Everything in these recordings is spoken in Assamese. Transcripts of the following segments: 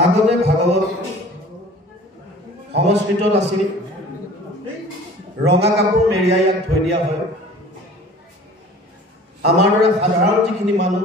আগতে ভাগৱত সংস্কৃতত আছিল। ৰঙা কাপোৰ মেৰিয়াই ইয়াক থৈ দিয়া হয়। আমাৰ দৰে সাধাৰণ যিখিনি মানুহ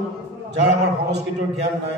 যাৰ আমাৰ সংস্কৃতৰ জ্ঞান নাই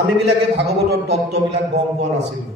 আমিবিলাকে ভাগৱতৰ তত্ত্ববিলাক গম পোৱা নাছিলোঁ।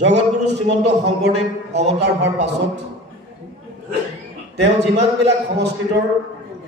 জগতগুৰু শ্ৰীমন্ত শংকৰদেৱ অৱতাৰ হোৱাৰ পাছত তেওঁ যিমানবিলাক সংস্কৃতৰ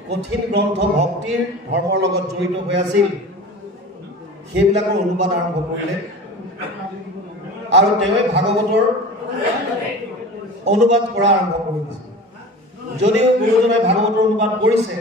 কঠিন গ্ৰন্থ ভক্তিৰ ধৰ্মৰ লগত জড়িত হৈ আছিল সেইবিলাকৰ অনুবাদ আৰম্ভ কৰিলে। আৰু তেওঁৱে ভাগৱতৰ অনুবাদ কৰা আৰম্ভ কৰি দিছিল যদিও গুৰুজনাই ভাগৱতৰ অনুবাদ কৰিছে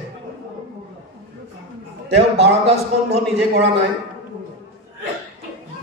তেওঁ বাৰটা স্কন্ধ নিজে কৰা নাই।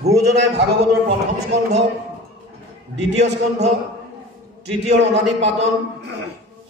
গুৰুজনাই ভাগৱতৰ প্ৰথম স্কন্ধ দ্বিতীয় স্কন্ধ তৃতীয়ৰ অনাদি পাতন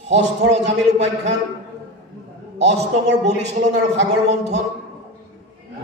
ষষ্ঠৰ অজামিল উপাখ্যান অষ্টমৰ বলিচলন আৰু সাগৰ মন্থন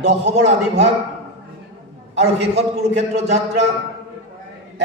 দশমৰ আদিভাগ আৰু শেষত কুৰুক্ষেত্ৰ যাত্ৰা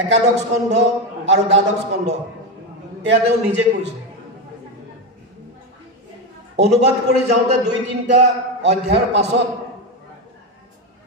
একাদশ স্কন্ধ আৰু দ্বাদশ স্কন্ধ। এয়া তেওঁ নিজে কৰিছে অনুবাদ কৰি যাওঁতে দুই তিনিটা অধ্যায়ৰ পাছত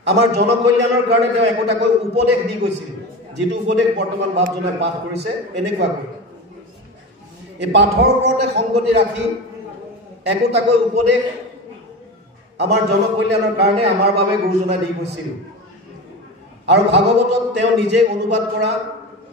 আমাৰ জনকল্যাণৰ কাৰণে তেওঁ একোটাকৈ উপদেশ দি গৈছিল যিটো উপদেশ বৰ্তমান বাপজনে পাঠ কৰিছে এনেকুৱাকৈ। এই পাঠৰ ওপৰতে সংগতি ৰাখি একোটাকৈ উপদেশ আমাৰ জনকল্যাণৰ কাৰণে আমাৰ বাবে গুৰুজনাই দি গৈছিল। আৰু ভাগৱতত তেওঁ নিজে অনুবাদ কৰা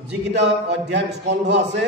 যিকেইটা অধ্যায় স্কন্ধ আছে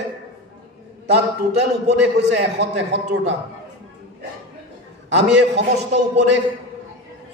তাত টোটেল উপদেশ হৈছে এশ তেসত্তৰটা। আমি এই সমস্ত উপদেশ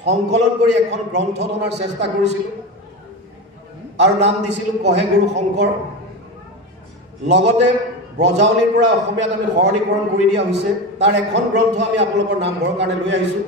সংকলন কৰি এখন গ্ৰন্থ অনাৰ চেষ্টা কৰিছিলোঁ আৰু নাম দিছিলোঁ কহে গুৰু শংকৰ। লগতে ব্ৰজাৱলীৰ পৰা অসমীয়াত আমি সৰলীকৰণ কৰি দিয়া হৈছে। তাৰ এখন গ্ৰন্থ আমি আপোনালোকৰ নামঘৰৰ কাৰণে লৈ আহিছোঁ।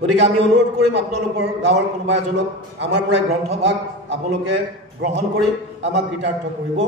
গতিকে আমি অনুৰোধ কৰিম আপোনালোকৰ গাঁৱৰ কোনোবা এজনক আমাৰ পৰাই গ্ৰন্থভাগ আপোনালোকে গ্ৰহণ কৰি আমাক কৃতাৰ্থ কৰিব।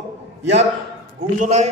ইয়াত গুৰুজনাই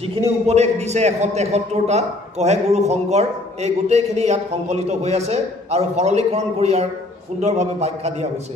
যিখিনি উপদেশ দিছে এশ তেসত্তৰটা কহে গুৰু শংকৰ এই গোটেইখিনি ইয়াত সংকলিত হৈ আছে আৰু সৰলীকৰণ কৰি ইয়াৰ সুন্দৰভাৱে ব্যাখ্যা দিয়া হৈছে।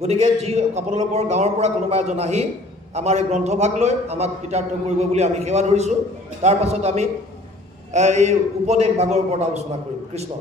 গতিকে যি আপোনালোকৰ গাঁৱৰ পৰা কোনোবা এজন আহি আমাৰ এই গ্ৰন্থভাগ লৈ আমাক কৃতাৰ্থ কৰিব বুলি আমি সেৱা ধৰিছোঁ। তাৰ পাছত আমি এই উপদেশ ভাগৰ ওপৰত আলোচনা কৰিম। কৃষ্ণ।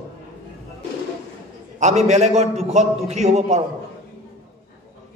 আমি বেলেগৰ দুখত দুখী হ'ব পাৰোঁ।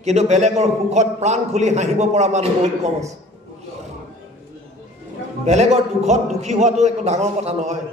কিন্তু বেলেগৰ সুখত প্ৰাণ খুলি হাঁহিব পৰা মানুহ বহুত কম আছে। বেলেগৰ দুখত দুখী হোৱাটো একো ডাঙৰ কথা নহয়।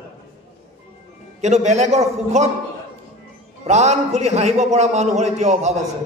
কিন্তু বেলেগৰ সুখত প্ৰাণ খুলি হাঁহিব পৰা মানুহৰ এতিয়া অভাৱ আছে।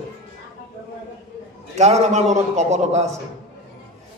কাৰণ আমাৰ মনত কপটতা আছে।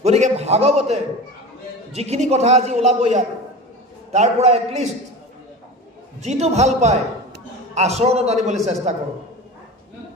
গতিকে ভাগৱতে যিখিনি কথা আজি ওলাব ইয়াত তাৰ পৰা এটলিষ্ট যিটো ভাল পায় আচৰণত আনিবলৈ চেষ্টা কৰক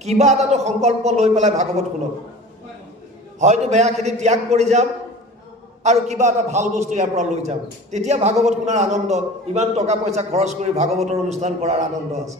কিবা এটাতো সংকল্প লৈ পেলাই ভাগৱত শুনক। হয়তো বেয়াখিনি ত্যাগ কৰি যাম আৰু কিবা এটা ভাল বস্তু ইয়াৰ পৰা লৈ যাম। তেতিয়া ভাগৱত শুনাৰ আনন্দ ইমান টকা পইচা খৰচ কৰি ভাগৱতৰ অনুষ্ঠান কৰাৰ আনন্দ আছে।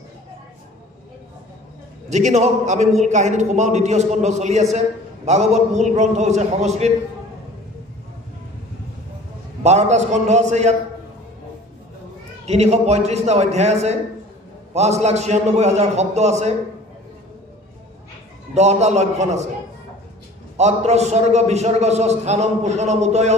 যি কি নহওক আমি মূল কাহিনীত সোমাওঁ দ্বিতীয় স্কন্ধ চলি আছে। ভাগৱত মূল গ্ৰন্থ হৈছে সংস্কৃত। বাৰটা স্কন্ধ আছে ইয়াত। তিনিশ পঁয়ত্ৰিছটা অধ্যায় আছে। পাঁচ লাখ ছিয়ান্নব্বৈ হাজাৰ শব্দ আছে দহটা লক্ষণ আছে। অত্ৰ স্বৰ্গ বিসৰ্গ স্থানম পোষণম উদয়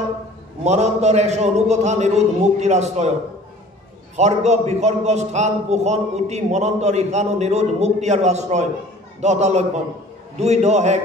মনন্তৰেশ অনুকথা নিৰোধ মুক্তিৰ আশ্ৰয় সৰ্গ বিসৰ্গ স্থান পোষণ উটি মনন্তৰ ঈশান নিৰোধ মুক্তি আৰু আশ্ৰয়। দহটা লক্ষণ। দুই দহ এক।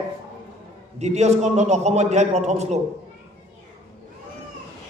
দ্বিতীয় স্কন্ধ দশম অধ্যায় প্ৰথম শ্লোক।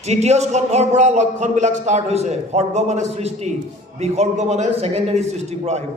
তৃতীয় স্কন্ধৰ পৰা লক্ষণবিলাক ষ্টাৰ্ট হৈছে। সৰ্গ মানে সৃষ্টি বিসৰ্গ মানে ছেকেণ্ডেৰী সৃষ্টিৰ পৰা আহিব।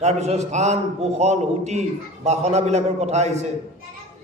তাৰপিছত স্থান পোষণ উটি বাসনাবিলাকৰ কথা আহিছে।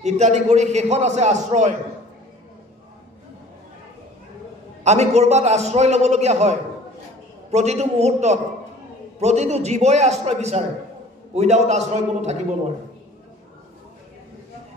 ইত্যাদি কৰি শেষত আছে আশ্ৰয়। আমি ক'ৰবাত আশ্ৰয় ল'বলগীয়া হয় প্ৰতিটো মুহূৰ্তত প্ৰতিটো জীৱই আশ্ৰয় বিচাৰে। উইদাউট আশ্ৰয় কোনো থাকিব নোৱাৰে।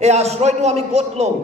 এই আশ্ৰয়টো আমি ক'ত ল'ম?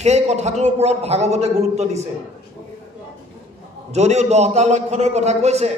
সেই কথাটোৰ ওপৰত ভাগৱতে গুৰুত্ব দিছে। যদিও দহটা লক্ষণৰ কথা কৈছে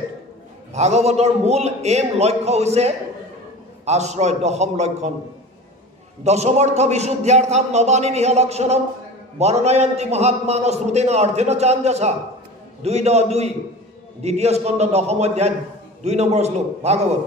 ভাগৱতৰ মূল এম লক্ষ্য হৈছে আশ্ৰয় দশম লক্ষণ। দশমৰ্থ বিশুদ্ধ্যাৰ্থম নবানী নিহ লক্ষণম বৰ্ণয়ন্তী মহাত্মান শ্ৰুতেন অৰ্ধেন চাঞ্জসা। দুই দহ দুই দ্বিতীয় স্কন্ধ দশম অধ্যায় দুই নম্বৰ শ্লোক ভাগৱত।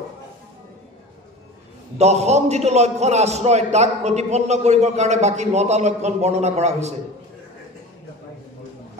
দশম যিটো লক্ষণ আশ্ৰয় তাক প্ৰতিপন্ন কৰিবৰ কাৰণে বাকী নটা লক্ষণ বৰ্ণনা কৰা হৈছে।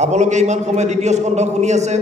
আপোনালোকে ইমান সময় দ্বিতীয় স্কন্ধ শুনি আছে।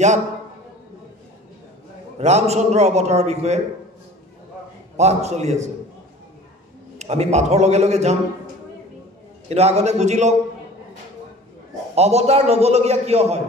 ইয়াত ৰামচন্দ্ৰ অৱতাৰৰ বিষয়ে পাঠ চলি আছে। আমি পাঠৰ লগে লগে যাম। কিন্তু আগতে বুজি লওক অৱতাৰ ল'বলগীয়া কিয় হয়?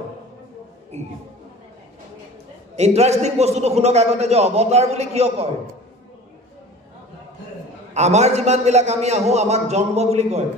ইণ্টাৰেষ্টিং বস্তুটো শুনক আগতে যে অৱতাৰ বুলি কিয় কয়? আমাৰ যিমানবিলাক আমি আহোঁ আমাক জন্ম বুলি কয়।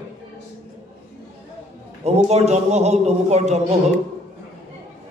অমুকৰ জন্ম হ'ল তমুকৰ জন্ম হ'ল।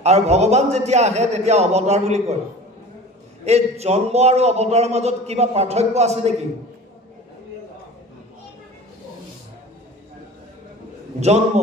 আৰু ভগৱান যেতিয়া আহে তেতিয়া অৱতাৰ বুলি কয়। এই জন্ম আৰু অৱতাৰৰ মাজত কিবা পাৰ্থক্য আছে নেকি? জন্ম।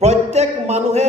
প্ৰত্যেক মানুহে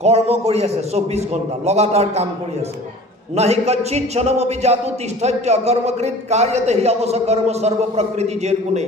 কৰ্ম কৰি আছে চৌব্বিছ ঘণ্টা লগাতাৰ কাম কৰি আছে। নাহি কচ্ছিত ক্ষণম অভিজাতু তিষ্ঠত্য অকৰ্মকৃত কাৰ্যতে হি কৰ্ম প্ৰকৃতি জেৰ গুণে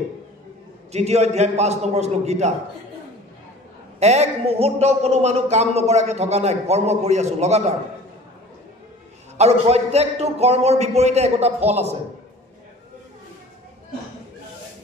তৃতীয় অধ্যায় পাঁচ নম্বৰ শ্লোক গীতা। এক মুহূৰ্তও কোনো মানুহ কাম নকৰাকৈ থকা নাই কৰ্ম কৰি আছোঁ লগাতাৰ। আৰু প্ৰত্যেকটো কৰ্মৰ বিপৰীতে একোটা ফল আছে।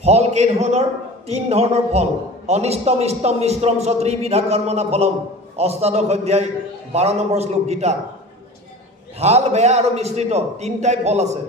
ফল কেইধৰণৰ তিনি ধৰণৰ ফল। অনিষ্টম ইষ্টম মিশ্ৰম চ ত্ৰিবিধা কৰ্মনা ফলম। অষ্টাদশ অধ্যায় বাৰ নম্বৰ শ্লোক গীতা। ভাল বেয়া আৰু মিশ্ৰিত। তিনিটাই ফল আছে।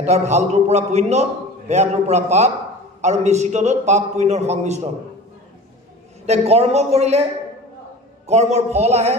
এটাৰ ভালটোৰ পৰা পুণ্য বেয়াটোৰ পৰা পাপ আৰু মিশ্ৰিতটোত পাপ পুণ্যৰ সংমিশ্ৰণ। তে কৰ্ম কৰিলে কৰ্মৰ ফল আহে।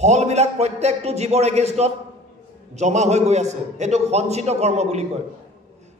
ফলবিলাক প্ৰত্যেকটো জীৱৰ এগেইনষ্টত জমা হৈ গৈ আছে। সেইটোক সঞ্চিত কৰ্ম বুলি কয়।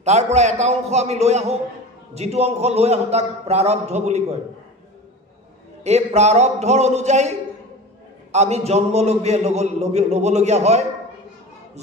তাৰ পৰা এটা অংশ আমি লৈ আহোঁ। যিটো অংশ লৈ আহোঁ তাক প্ৰাৰব্ধ বুলি কয়। এই প্ৰাৰব্ধৰ অনুযায়ী আমি জন্ম লবিয়ে ল'ব ল'বলগীয়া হয়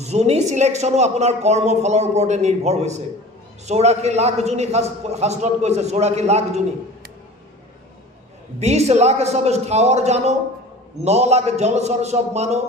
জোনী চিলেকশ্যনো আপোনাৰ কৰ্মফলৰ ওপৰতে নিৰ্ভৰ হৈছে চৌৰাশী লাখ জোনী শাস্ত্ৰত কৈছে চৌৰাশী লাখ জোনী বিছ লাখ সব স্থাৱৰ জানো ন লাখ জলচৰ সব মানো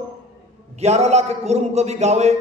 ग्यारह लाख कुरुम कवि गावे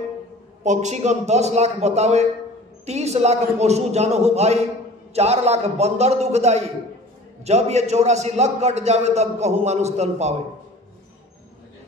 पक्षीगण दस लाख बतावे तीस लाख पशु जानहु भाई चार लाख बंदर दुखदाई जब ये चौरासी लाख कट जावे तब कहूँ मानुष तन पावे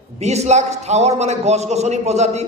বিছ লাখ স্থাৱৰ মানে গছ গছনি প্ৰজাতি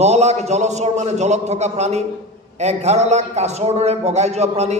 ন লাখ জলচৰ মানে জলত থকা প্ৰাণী এঘাৰ লাখ কাছৰ দৰে বগাই যোৱা প্ৰাণী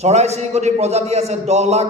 চৰাই চিৰিকটিৰ প্ৰজাতি আছে দহ লাখ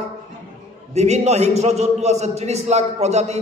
বিভিন্ন হিংস্ৰ জন্তু আছে ত্ৰিছ লাখ প্ৰজাতি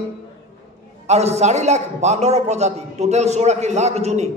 আৰু চাৰি লাখ বান্দৰৰ প্ৰজাতি টোটেল চৌৰাশী লাখ জোনী।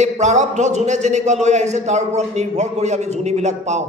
এই প্ৰাৰব্ধ যোনে যেনেকুৱা লৈ আহিছে তাৰ ওপৰত নিৰ্ভৰ কৰি আমি জোনীবিলাক পাওঁ।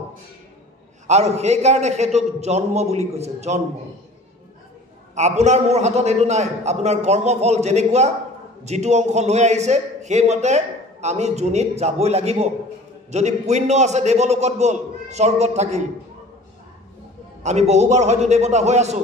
আৰু সেইকাৰণে সেইটোক জন্ম বুলি কৈছে জন্ম। আপোনাৰ মোৰ হাতত সেইটো নাই। আপোনাৰ কৰ্মফল যেনেকুৱা যিটো অংশ লৈ আহিছে সেইমতে আমি জোনীত যাবই লাগিব। যদি পুণ্য আছে দেৱলোকত গ'ল স্বৰ্গত থাকিল। আমি বহুবাৰ হয়তো দেৱতা হৈ আছোঁ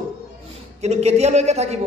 কিন্তু কেতিয়ালৈকে থাকিব?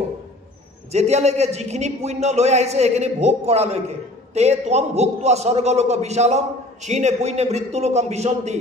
যেতিয়ালৈকে যিখিনি পুণ্য লৈ আহিছে সেইখিনি ভোগ কৰালৈকে। তে ত্বম ভোগটোৱা স্বৰ্গলোক বিশালম ক্ষীণে পুণ্যে মৃত্যুলোকম বিচন্তি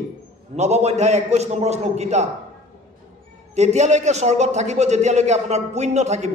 নৱম অধ্যায় একৈছ নম্বৰ শ্লোক গীতা। তেতিয়ালৈকে স্বৰ্গত থাকিব যেতিয়ালৈকে আপোনাৰ পুণ্য থাকিব।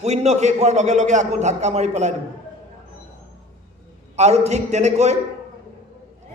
পুণ্য শেষ হোৱাৰ লগে লগে আকৌ ধাক্কা মাৰি পেলাই দিব। আৰু ঠিক তেনেকৈ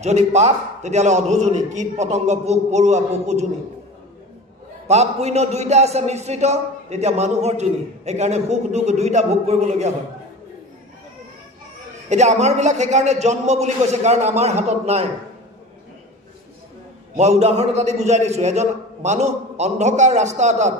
যদি পাপ তেতিয়াহ'লে অধুজনী কীট পতংগ পোক পৰুৱা পশুজনী। পাপ পুণ্য দুইটা আছে মিশ্ৰিত তেতিয়া মানুহৰ জনী সেইকাৰণে সুখ দুখ দুইটা ভোগ কৰিবলগীয়া হয়। এতিয়া আমাৰবিলাক সেইকাৰণে জন্ম বুলি কৈছে কাৰণ আমাৰ হাতত নাই। মই উদাহৰণ এটা দি বুজাই দিছোঁ। এজন মানুহ অন্ধকাৰ ৰাস্তা এটাত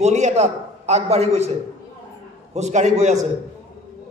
গলি এটাত আগবাঢ়ি গৈছে। খোজকাঢ়ি গৈ আছে।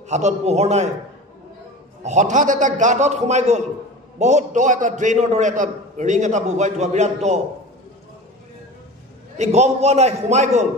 হাতত পোহৰ নাই। হঠাৎ এটা গাঁতত সোমাই গ'ল। বহুত দ এটা ড্ৰেইনৰ দৰে এটা ৰিং এটা বহুৱাই থোৱা বিৰাট দ। ই গম পোৱা নাই সোমাই গ'ল।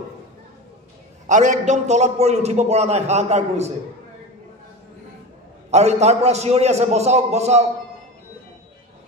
আৰু একদম তলত পৰি উঠিব পৰা নাই হাহাকাৰ কৰিছে। আৰু তাৰ পৰা চিঞৰি আছে বচাওক বচাওক।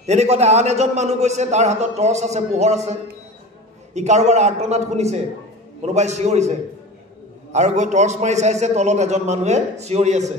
তেনেকুৱাতে আন এজন মানুহ গৈছে তাৰ হাতত টৰ্চ আছে পোহৰ আছে। ই কাৰোবাৰ আৰ্তনাত শুনিছে কোনোবাই চিঞৰিছে। আৰু গৈ টৰ্চ মাৰি চাইছে তলত এজন মানুহে চিঞৰি আছে।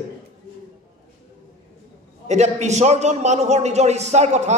এতিয়া পিছৰজন মানুহৰ নিজৰ ইচ্ছাৰ কথা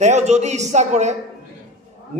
তেওঁ যদি ইচ্ছা কৰে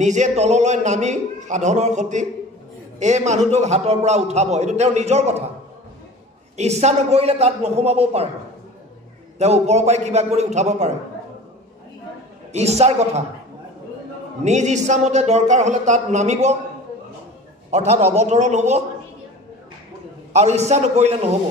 নিজে তললৈ নামি সাধনৰ সতি এই মানুহটোক হাতৰ পৰা উঠাব এইটো তেওঁৰ নিজৰ কথা। ইচ্ছা নকৰিলে তাত নোসোমাবও পাৰে। তেওঁ ওপৰৰ পৰাই কিবা কৰি উঠাব পাৰে। ইচ্ছাৰ কথা। নিজ ইচ্ছামতে দৰকাৰ হ'লে তাত নামিব অৰ্থাৎ অৱতৰণ হ'ব আৰু ইচ্ছা নকৰিলে নহ'ব।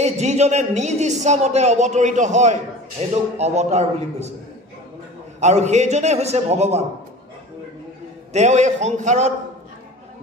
এই যিজনে নিজ ইচ্ছামতে অৱতৰিত হয় সেইটোক অৱতাৰ বুলি কৈছে। আৰু সেইজনে হৈছে ভগৱান। তেওঁ এই সংসাৰত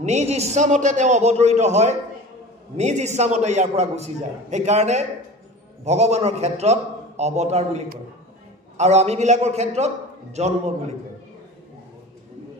নিজ ইচ্ছামতে তেওঁ অৱতৰিত হয় নিজ ইচ্ছামতে ইয়াৰ পৰা গুচি যায়। সেইকাৰণে ভগৱানৰ ক্ষেত্ৰত অৱতাৰ বুলি কয়। আৰু আমিবিলাকৰ ক্ষেত্ৰত জন্ম বুলি কয়।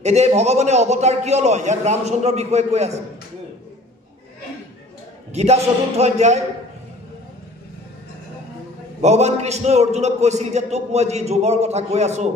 এতিয়া ভগৱানে অৱতাৰ কিয় লয়? ইয়াত ৰামচন্দ্ৰৰ বিষয়ে কৈ আছে। গীতা চতুৰ্থ অধ্যায়। ভগৱান কৃষ্ণই অৰ্জুনক কৈছিল যে তোক মই যি যোগৰ কথা কৈ আছো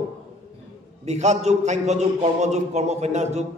বিষাদ যুগ সাংখ্য যুগ কৰ্মযুগ কৰ্মসন্যাস যুগ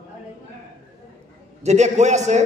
যেতিয়া কৈ আছে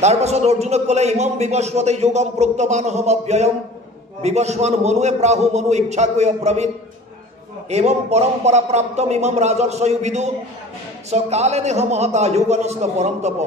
তাৰ পাছত অৰ্জুনক ক'লে ইমম বিবস্বতে যোগম প্ৰোক্তমান হম অব্যয়ম। বিবস্বান মনুৱে প্ৰাহু মনু ইচ্ছা কৈ অব্ৰমিত এवं পৰম্পৰা প্ৰাপ্তম ইমম ৰাজৰ্ষয়ু বিদু। চ কালেনে সমহতা যোগনস্থ পৰম তপ।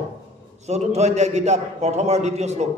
চতুৰ্থ অধ্যায় গীতা প্ৰথম আৰু দ্বিতীয় শ্লোক।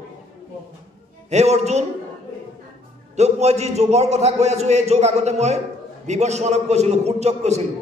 হে অৰ্জুন তোক মই যি যোগৰ কথা কৈ আছো, এই যোগ আগতে মই বিবস্বানক কৈছিলোঁ, সূৰ্যক কৈছিলোঁ।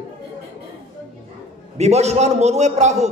বিবস্বান মনুৱে প্ৰাহু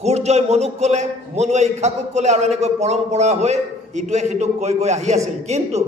সূৰ্যই মনুক ক'লে মনুৱে ইক্ষাকুক ক'লে আৰু এনেকৈ পৰম্পৰা হৈ ইটোৱে সিটোক কৈ কৈ আহি আছিল। কিন্তু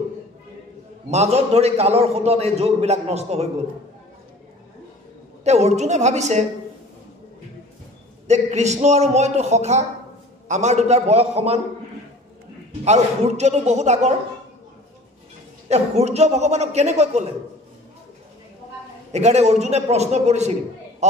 মাজত ধৰি কালৰ সোঁতত এই যোগবিলাক নষ্ট হৈ গ'ল। তেওঁ অৰ্জুনে ভাবিছে যে কৃষ্ণ আৰু মইতো সখা, আমাৰ দুটাৰ বয়স সমান আৰু সূৰ্যটো বহুত আগৰ। এই সূৰ্য ভগৱানক কেনেকৈ ক'লে? সেইকাৰণে অৰ্জুনে প্ৰশ্ন কৰিছিল,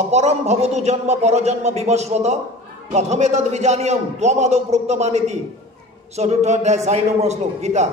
অপৰম ভৱতো জন্ম পৰজন্ম বিবস্বত প্ৰথমে তাত বিজানিয়ম ত্বম আদৌ প্ৰোক্তমানিতি। চতুৰ্থ অধ্যায় চাৰি নম্বৰ শ্লোক গীতা।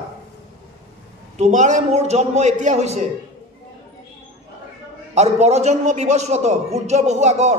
তোমাৰে মোৰ জন্ম এতিয়া হৈছে। আৰু পৰজন্ম বিবস্বত সূৰ্য বহু আগৰ।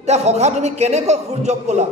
এতিয়া সখা তুমি কেনেকৈ সূৰ্যক ক'লা?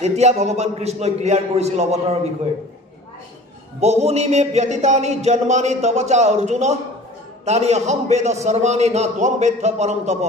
তেতিয়া ভগৱান কৃষ্ণই ক্লিয়াৰ কৰিছিল অৱতাৰৰ বিষয়ে। বহুনি মে ব্যতীতানি জন্মানি তপচা অৰ্জুন তানি অহম বেদ সৰ্বাণী না ত্বম বেদ পৰম তপ।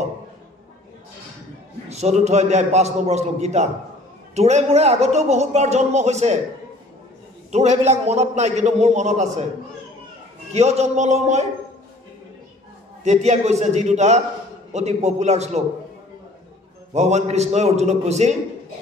চতুৰ্থ অধ্যায় পাঁচ নম্বৰ শ্লোক গীতা। তোৰে মোৰে আগতেও বহুতবাৰ জন্ম হৈছে। তোৰ সেইবিলাক মনত নাই, কিন্তু মোৰ মনত আছে। কিয় জন্ম লওঁ মই? তেতিয়া কৈছে যি দুটা অতি পপুলাৰ শ্লোক। ভগৱান কৃষ্ণই অৰ্জুনক কৈছিল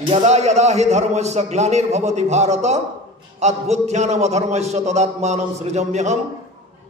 যদা যদা হি ধৰ্মস্য গ্লানিৰ ভৱতি ভাৰত অদ্ভুত্যানম অধৰ্মস্য তদাত্মানম সৃজম্যহম,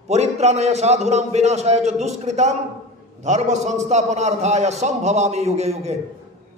পৰিত্ৰাণয় সাধুৰাম বিনাশায় দুষ্কৃতাম ধৰ্ম সংস্থাপনাৰ্থায় সম্ভৱামি যুগে যুগে।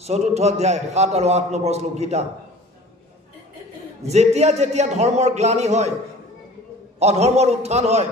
চতুৰ্থ অধ্যায় সাত আৰু আঠ নম্বৰ শ্লোক গীতা। যেতিয়া যেতিয়া ধৰ্মৰ গ্লানি হয় অধৰ্মৰ উত্থান হয়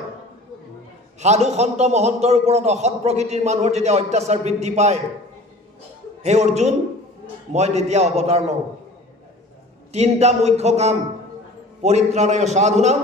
সাধু সন্ত মহন্তৰ ওপৰত অসৎ প্ৰকৃতিৰ মানুহৰ যেতিয়া অত্যাচাৰ বৃদ্ধি পায় হে অৰ্জুন মই তেতিয়া অৱতাৰ লওঁ। তিনিটা মুখ্য কাম পৰিত্ৰাণয় সাধুনাম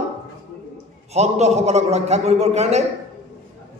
সন্তসকলক ৰক্ষা কৰিবৰ কাৰণে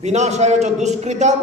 বিনাশায়ত দুষ্কৃতাম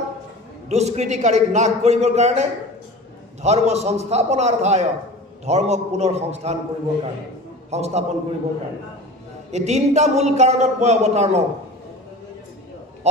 দুষ্কৃতিকাৰীক নাশ কৰিবৰ কাৰণে ধৰ্ম সংস্থাপনাৰ্থায় ধৰ্মক পুনৰ সংস্থান কৰিবৰ কাৰণে সংস্থাপন কৰিবৰ কাৰণে। এই তিনিটা মূল কাৰণত মই অৱতাৰ লওঁ।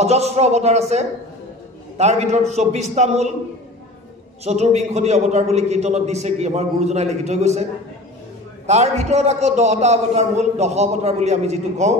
অজস্ৰ অৱতাৰ আছে। তাৰ ভিতৰত চৌব্বিছটা মূল চতুৰ্বিংশতি অৱতাৰ বুলি কীৰ্তনত দিছে কি আমাৰ গুৰুজনাই লিখি থৈ গৈছে। তাৰ ভিতৰত আকৌ দহটা অৱতাৰ মূল দশ অৱতাৰ বুলি আমি যিটো কওঁ।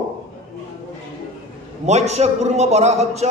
মৎস্য কুৰ্ম বৰাহচ্য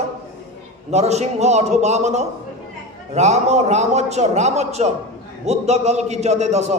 নৰসিংহ অথ বামন ৰাম ৰামচ্য ৰামচ্য বুদ্ধ কলকিচতে দশ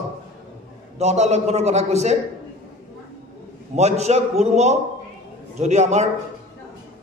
দহটা লক্ষণৰ কথা কৈছে মৎস্য কুৰ্ম যদি আমাৰ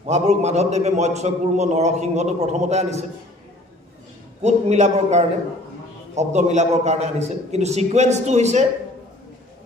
মহাপুৰুষ মাধৱদেৱে মৎস্য কুৰ্ম নৰসিংহটো প্ৰথমতে আনিছে কোট মিলাবৰ কাৰণে শব্দ মিলাবৰ কাৰণে আনিছে কিন্তু ছিকুৱেঞ্চটো হৈছে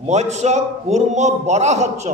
মৎস্য কুৰ্ম বৰাহচ্য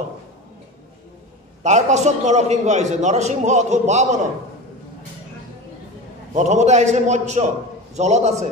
তাৰ পাছত নৰসিংহ আহিছে নৰসিংহ অথবা বামন প্ৰথমতে আহিছে মৎস্য জলত আছে।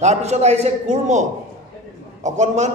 তাৰপিছত আহিছে কুৰ্ম। অকণমান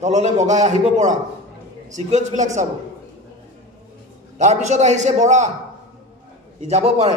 তললৈ বগাই আহিব পৰা। ছিকুৱেঞ্চবিলাক চাব। তাৰপিছত আহিছে বৰা। ই যাব পাৰে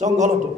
জংঘলতো।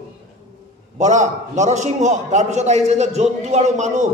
বৰা নৰসিংহ। তাৰপিছত আহিছে যে জন্তু আৰু মানুহ।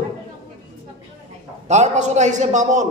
তাৰ পাছত আহিছে বামন।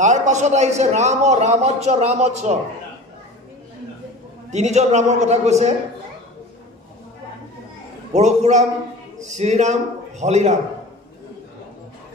তাৰ পাছত আহিছে ৰাম ৰামচ্য ৰামচ্য তিনিজন ৰামৰ কথা কৈছে। পৰশুৰাম শ্ৰীৰাম হলিৰাম।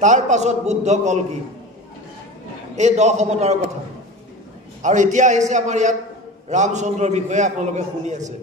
তাৰ পাছত বুদ্ধ কলকি এই দহ অৱতাৰৰ কথা। আৰু এতিয়া আহিছে আমাৰ ইয়াত ৰামচন্দ্ৰৰ বিষয়ে আপোনালোকে শুনি আছে।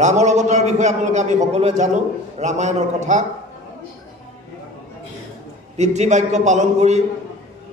ৰামৰ অৱতাৰৰ বিষয়ে আপোনালোকে আমি সকলোৱে জানো ৰামায়ণৰ কথা। পিতৃ বাক্য পালন কৰি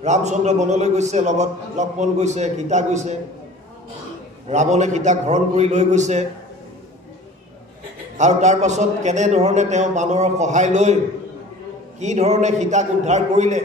ৰামচন্দ্ৰ বনলৈ গৈছে লগত লক্ষ্মণ গৈছে সীতা গৈছে। ৰাৱণে সীতাক হৰণ কৰি লৈ গৈছে। আৰু তাৰ পাছত কেনেধৰণে তেওঁ বানৰৰ সহায় লৈ কি ধৰণে সীতাক উদ্ধাৰ কৰিলে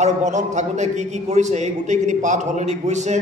আৰু বনত থাকোঁতে কি কি কৰিছে এই গোটেইখিনি পাঠ অলৰেডি গৈছে।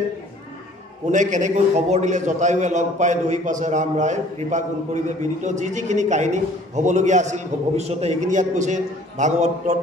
কোনে কেনেকৈ খবৰ দিলে জটায়ুৱে লগ পাই দহি পাছে ৰাম ৰায় কৃপা গুণ কৰিলে বিদিত যি যিখিনি কাহিনী হ'বলগীয়া আছিল ভৱিষ্যতে সেইখিনি ইয়াত কৈছে ভাগৱতত।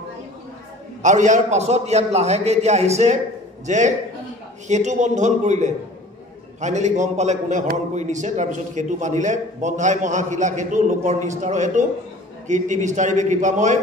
আৰু ইয়াৰ পাছত ইয়াত লাহেকৈ এতিয়া আহিছে যে সেতু বন্ধন কৰিলে। ফাইনেলি গম পালে কোনে হৰণ কৰি নিছে তাৰপিছত সেতু বান্ধিলে। বন্ধাই মহাশিলা সেতু লোকৰ নিষ্ঠাৰৰ হেতু কীৰ্তি বিস্তাৰিবে কৃপাময়।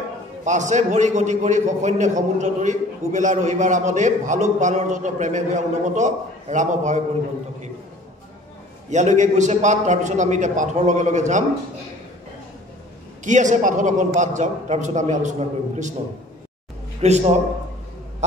পাছে ভৰি গতি কৰি সসৈন্য সমুদ্ৰ তৰি সুবেলা ৰহিবা ৰামদেৱ ভালুক বানৰ যত প্ৰেমে হোৱা অনুমত ৰাম ভয় পৰিৱন্ত সেই ইয়ালৈকে গৈছে পাঠ তাৰপিছত আমি এতিয়া পাঠৰ লগে লগে যাম। কি আছে পাঠত অকণ পাঠ যাওক তাৰপিছত আমি আলোচনা কৰিম। কৃষ্ণ কৃষ্ণ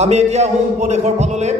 আমি এতিয়া আহোঁ উপদেশৰ ফাললৈ।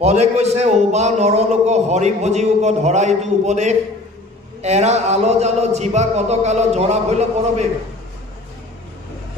পদে কৈছে ঔবা নৰলোক হৰি ভজিওক ধৰা এইটো উপদেশ। এৰা আল জাল জীৱা কতকাল জৰা ভৈল পৰৱেশ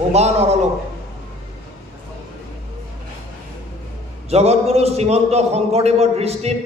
ঔবা নৰলোক। জগতগুৰু শ্ৰীমন্ত শংকৰদেৱৰ দৃষ্টিত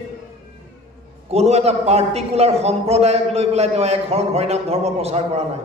কোনো এটা পাৰ্টিকুলাৰ সম্প্ৰদায়ক লৈ পেলাই তেওঁ এক শৰণ হৰিনাম ধৰ্ম প্ৰচাৰ কৰা নাই।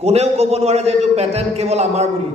কোনেও ক'ব নোৱাৰে যে এইটো পেটেণ্ট কেৱল আমাৰ বুলি।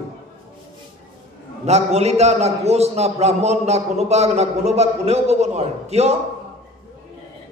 না কলিতা না কোচ না ব্ৰাহ্মণ না কোনোবা না কোনোবা কোনেও ক'ব নোৱাৰে। কিয়?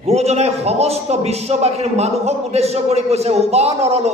গুৰুজনাই সমস্ত বিশ্ববাসীৰ মানুহক উদ্দেশ্য কৰি কৈছে উবা নৰল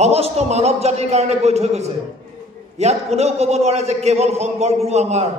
সমস্ত মানৱ জাতিৰ কাৰণে কৈ থৈ গৈছে। ইয়াত কোনেও ক'ব নোৱাৰে যে কেৱল শংকৰ গুৰু আমাৰ।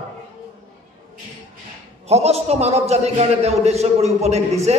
সমস্ত মানৱ জাতিৰ কাৰণে তেওঁ উদ্দেশ্য কৰি উপদেশ দিছে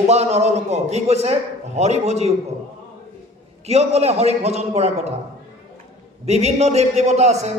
উবা নৰলোক। কি কৈছে? হৰি ভজি উপ। কিয় ক'লে হৰিক ভজন কৰাৰ কথা? বিভিন্ন দেৱ দেৱতা আছে।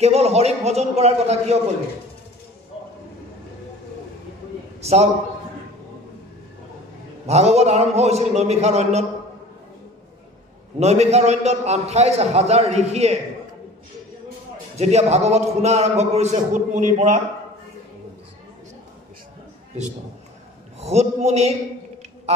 কেৱল হৰিক ভজন কৰাৰ কথা কিয় ক'লে? চাওক ভাগৱত আৰম্ভ হৈছিল নৈমিষাৰণ্যত। নৈমিষাৰণ্যত আঠাইছ হাজাৰ ঋষিয়ে যেতিয়া ভাগৱত শুনা আৰম্ভ কৰিছে সুতমুনিৰ পৰা কৃষ্ণ সুতমুনি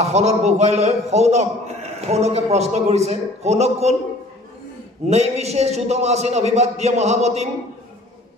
আসনত বহুৱাই লৈ সৌনক সৌনকে প্ৰশ্ন কৰিছে সৌনক কোন? নৈমিষে সুতমাসীন অভিবাদ্য মহামতীম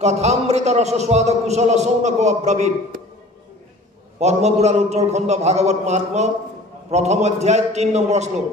কথামৃত ৰসস্বাদ কুশল সৌনক অব্ৰবীত পদ্মপুৰাণ উত্তৰখণ্ড ভাগৱত মহাত্ম প্ৰথম অধ্যায় তিনি নম্বৰ শ্লোক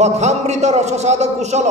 কথামৃত ৰসস্বাদ কুশল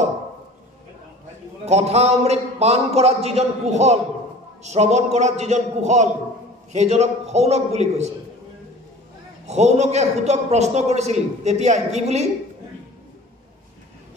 কথা অমৃত পান কৰাত যিজন কুশল শ্ৰৱণ কৰাত যিজন কুশল সেইজনক সৌনক বুলি কৈছে। সৌনকে সুতক প্ৰশ্ন কৰিছিল তেতিয়া কি বুলি?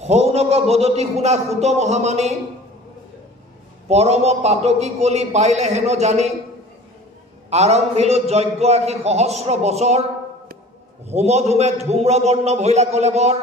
সৌনক বদতি শুনা সুত মহামানী পৰম পাতকী কলি পাইলে হেন জানি আৰম্ভিলো যজ্ঞ আশী সহস্ৰ বছৰ হোম ধুমে ধূম্ৰবৰ্ণ ভৈলা কলেবৰ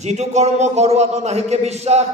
যিটো কৰ্ম কৰোৱাটো নাহিকে বিশ্বাস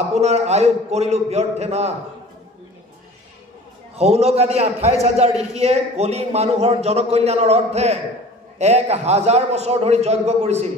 আপোনাৰ আয়ুস কৰিলোঁ ব্যৰ্থে না। সৌনক আদি আঠাইছ হাজাৰ ঋষিয়ে কলি মানুহৰ জনকল্যাণৰ অৰ্থে এক হাজাৰ বছৰ ধৰি যজ্ঞ কৰিছিল।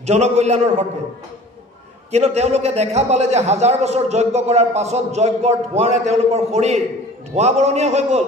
জনকল্যাণৰ অৰ্থে কিন্তু তেওঁলোকে দেখা পালে যে হাজাৰ বছৰ যজ্ঞ কৰাৰ পাছত যজ্ঞৰ ধোঁৱাৰে তেওঁলোকৰ শৰীৰ ধোঁৱা বৰণীয়া হৈ গ'ল।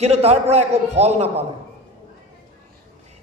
কিন্তু তাৰ পৰা একো ফল নাপালে।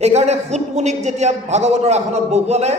এইকাৰণে সুতমুনিক যেতিয়া ভাগৱতৰ আসনত বহুৱালে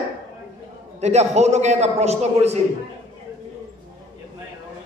তেতিয়া সৌনকে এটা প্ৰশ্ন কৰিছিল।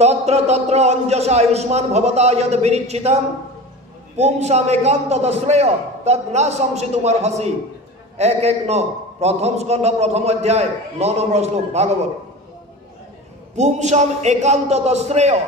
তত্ৰ তত্ৰ অঞ্জস আয়ুষ্মান ভৱতা য়দ বিনিচ্ছিতম পুংসাম একান্ত শ্ৰেয় তৎ না শংসি তোমাৰ হাসি এক এক ন প্ৰথম স্কন্ধ প্ৰথম অধ্যায় ন নম্বৰ শ্লোক ভাগৱত। পুংসাম একান্ত শ্ৰেয়।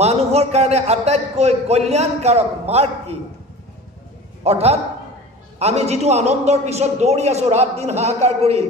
মানুহৰ কাৰণে আটাইতকৈ কল্যাণকাৰক মাৰ্গ কি? অৰ্থাৎ আমি যিটো আনন্দৰ পিছত দৌৰি আছোঁ ৰাত দিন হাহাকাৰ কৰি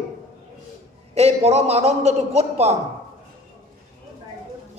এই পৰম আনন্দটো ক'ত পাম?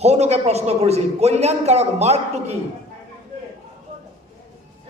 সৌনকে প্ৰশ্ন কৰিছিল কল্যাণকাৰক মাৰ্গটো কি?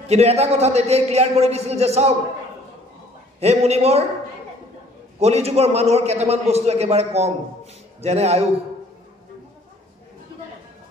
কিন্তু এটা কথা তেতিয়াই ক্লিয়াৰ কৰি দিছিল যে চাওক হে মুনিবৰ কলিযুগৰ মানুহৰ কেইটামান বস্তু একেবাৰে কম যেনে আয়ুস।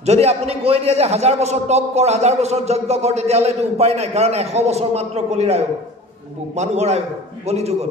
যদি আপুনি কৈ দিয়ে যে হাজাৰ বছৰ টপ কৰ হাজাৰ বছৰ যজ্ঞ কৰ তেতিয়াহ'লে এইটো উপায় নাই কাৰণ এশ বছৰ মাত্ৰ কলিৰ আয়ুস মানুহৰ আয়ুস কলিযুগত।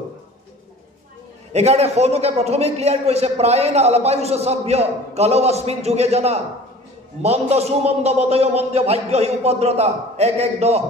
সেইকাৰণে সৌনুকে প্ৰথমেই ক্লিয়াৰ কৰিছে প্ৰায়ে না অলপায়ুষ সভ্য কলৌ অস্মিন যুগে জনা। মন্দ সুমন্দ মতয় মন্দ ভাগ্য হি উপদ্ৰতা এক এক দহ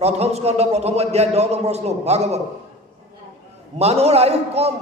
প্ৰথম স্কন্ধ প্ৰথম অধ্যায় দহ নম্বৰ শ্লোক ভাগৱত। মানুহৰ আয়ুস কম,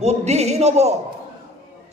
বুদ্ধিহীন হ'ব,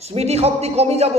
স্মৃতি শক্তি কমি যাব।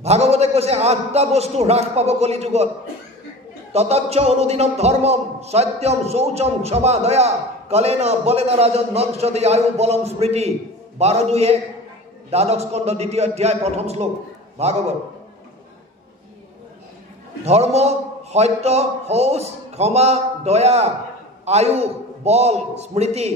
ভাগৱতে কৈছে, আঠটা বস্তু হ্ৰাস পাব কলি যুগত ততচ্ছ অনুদিনম ধৰ্মম, সত্যম শৌচম ক্ষমা দয়া, কলেন বলেন ৰাজন নংসদি আয়ু বলম স্মৃতি। বাৰ দুই এক, দ্বাদশ স্কন্ধ, দ্বিতীয় অধ্যায়, প্ৰথম শ্লোক, ভাগৱত। ধৰ্ম, সত্য, শৌচ, ক্ষমা, দয়া, আয়ু বল স্মৃতি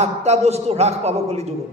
আঠটা বস্তু হ্ৰাস পাব কলি যুগত।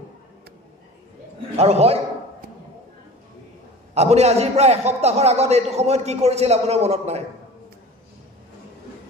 আৰু হয় আপুনি আজিৰ পৰা এসপ্তাহৰ আগত এইটো সময়ত কি কৰিছিল আপোনাৰ মনত নাই?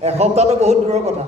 এসপ্তাহটো বহুত দূৰৰ কথা।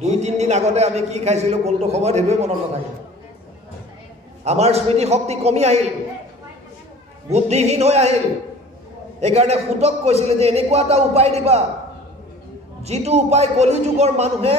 দুই তিনিদিন আগতে আমি কি খাইছিলোঁ কোনটো সময়ত সেইটোৱে মনত নাথাকে আমাৰ স্মৃতি শক্তি কমি আহিল। বুদ্ধিহীন হৈ আহিল। সেইকাৰণে সুতক কৈছিলে যে এনেকুৱা এটা উপায় দিবা যিটো উপায় কলি যুগৰ মানুহে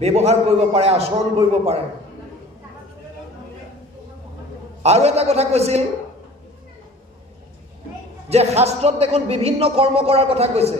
ব্যৱহাৰ কৰিব পাৰে আচৰণ কৰিব পাৰে। আৰু এটা কথা কৈছিল যে শাস্ত্ৰত দেখোন বিভিন্ন কৰ্ম কৰাৰ কথা কৈছে।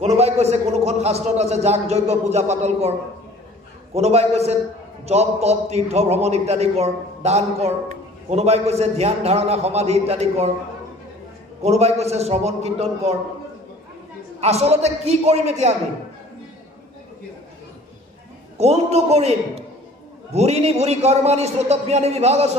কোনোবাই কৈছে কোনোখন শাস্ত্ৰত আছে যাগ যজ্ঞ পূজা পাতল কৰ। কোনোবাই কৈছে জপ তপ তীৰ্থ ভ্ৰমণ ইত্যাদি কৰ দান কৰ। কোনোবাই কৈছে ধ্যান ধাৰণা সমাধি ইত্যাদি কৰ। কোনোবাই কৈছে শ্ৰৱণ কীৰ্তন কৰ। আচলতে কি কৰিম এতিয়া আমি? কোনটো কৰিম। ভুৰিনি ভুৰি কৰ্মানি শ্ৰোতব্যানি বিভাগ আছ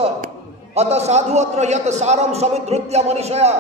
অত সাধু অত্ৰ ইয়াত সাৰম সমিধৃত্য মনীষয়া।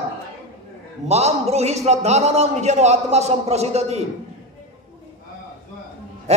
মাম ব্ৰুহি শ্ৰদ্ধানানাম যেন আত্মা সম্প্ৰসিদ্ধ দি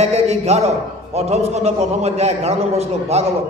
এক এক এঘাৰ। প্ৰথম স্কন্ধ প্ৰথম অধ্যায় এঘাৰ নম্বৰ শ্লোক ভাগৱত।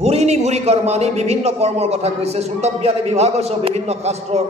ভুৰিনি ভুৰি কৰ্মানি বিভিন্ন কৰ্মৰ কথা কৈছে। শ্ৰুতব্যানি বিভাগ আছে বিভিন্ন শাস্ত্ৰৰ।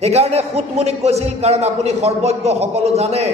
সেইকাৰণে সুতমুনিক কৈছিল কাৰণ আপুনি সৰ্বজ্ঞ সকলো জানে।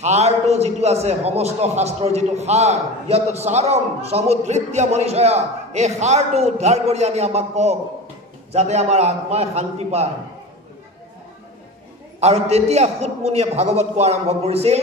সাৰটো যিটো আছে সমস্ত শাস্ত্ৰৰ যিটো সাৰ ইয়াত চাৰম সমুদ্ৰিত্য মনীষয়া এই সাৰটো উদ্ধাৰ কৰি আনি আমাক কওক যাতে আমাৰ আত্মাই শান্তি পায়। আৰু তেতিয়া সুতমুনিয়ে ভাগৱত কোৱা আৰম্ভ কৰিছিল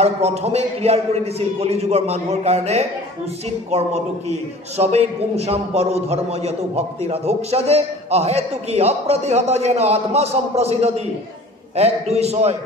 আৰু প্ৰথমে ক্লিয়াৰ কৰি দিছিল কলি যুগৰ মানুহৰ কাৰণে উচিত কৰ্মটো কি। চবেই পুংচাম পৰো ধৰ্ম যতো ভক্তি ৰাধোক্ষ যে অহেতু কি অপ্ৰতিহত যেন আত্মা সম্প্ৰসিদ্ধ দি এক দুই ছয়।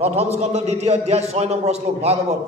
প্ৰথম স্কন্ধ দ্বিতীয় অধ্যায় ছয় নম্বৰ শ্লোক ভাগৱত।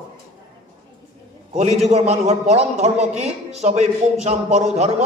কলি যুগৰ মানুহৰ পৰম ধৰ্ম কি? চবেই পুংচাম পৰো ধৰ্ম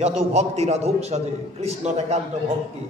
যত ভক্তি ৰাধুক সাজে কৃষ্ণত একান্ত ভক্তি।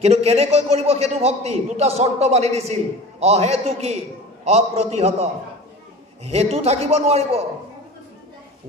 কিন্তু কেনেকৈ কৰিব সেইটো ভক্তি? দুটা চৰ্ত বান্ধি দিছিল। অহেতু কি? অপ্ৰতিহত। হেতু থাকিব নোৱাৰিব।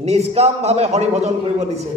নিষ্কামভাৱে হৰিভজন কৰিব দিছে।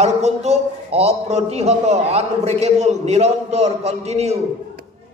আৰু কোনটো? অপ্ৰতিহত আনব্ৰেকেবল নিৰন্তৰ কণ্টিনিউ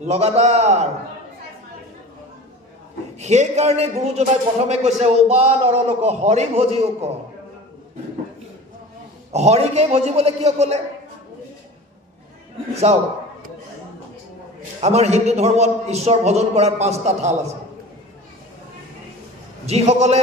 লগাতাৰ। সেইকাৰণে গুৰুজনাই প্ৰথমে কৈছে ওবা নৰলোক হৰি ভজিও ক। হৰিকে ভজিবলৈ কিয় ক'লে? চাওক আমাৰ হিন্দু ধৰ্মত ঈশ্বৰ ভজন কৰাৰ পাঁচটা থাল আছে। যিসকলে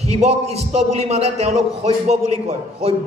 শিৱক ইষ্ট বুলি মানে তেওঁলোক শৈৱ বুলি কয় শৈৱ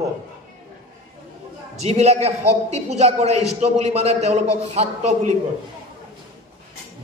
যিবিলাকে শক্তি পূজা কৰে ইষ্ট বুলি মানে তেওঁলোকক শাক্ত বুলি কয়।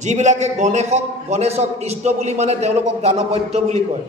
যিবিলাকে গণেশক গণেশক ইষ্ট বুলি মানে তেওঁলোকক গানপত্য বুলি কয়।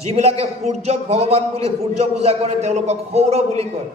যিবিলাকে সূৰ্যক ভগৱান বুলি সূৰ্য পূজা কৰে তেওঁলোকক সৌৰ বুলি কয়।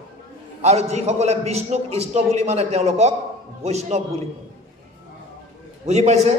আৰু যিসকলে বিষ্ণুক ইষ্ট বুলি মানে তেওঁলোকক বৈষ্ণৱ বুলি কয়। বুজি পাইছে?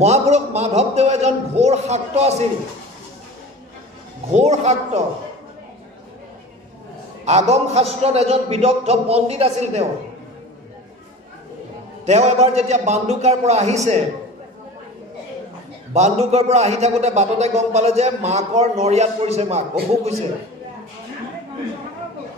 মহাপুৰুষ মাধৱদেৱ এজন ঘোৰ শাক্ত আছিল। ঘোৰ শাক্ত। আগম শাস্ত্ৰত এজন বিদগ্ধ পণ্ডিত আছিল তেওঁ। তেওঁ এবাৰ যেতিয়া বান্দুকাৰ পৰা আহিছে বান্দুকৰ পৰা আহি থাকোঁতে বাটতে গম পালে যে মাকৰ নৰিয়াত পৰিছে মাক অসুখ হৈছে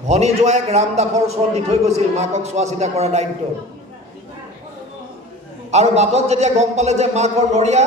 ভনী জোঁৱাইক ৰামদাসৰ ওচৰত দি থৈ গৈছিল মাকক চোৱা চিতা কৰা দায়িত্ব। আৰু বাটত যেতিয়া গম পালে যে মাকৰ নৰিয়া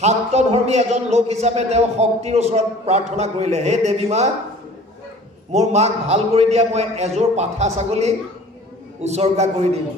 শাক্তধৰ্মী এজন লোক হিচাপে তেওঁ শক্তিৰ ওচৰত প্ৰাৰ্থনা কৰিলে হে দেৱী মা মোৰ মাক ভাল কৰি দিয়া মই এযোৰ পাঠা ছাগলী উচৰ্গা কৰি দিম।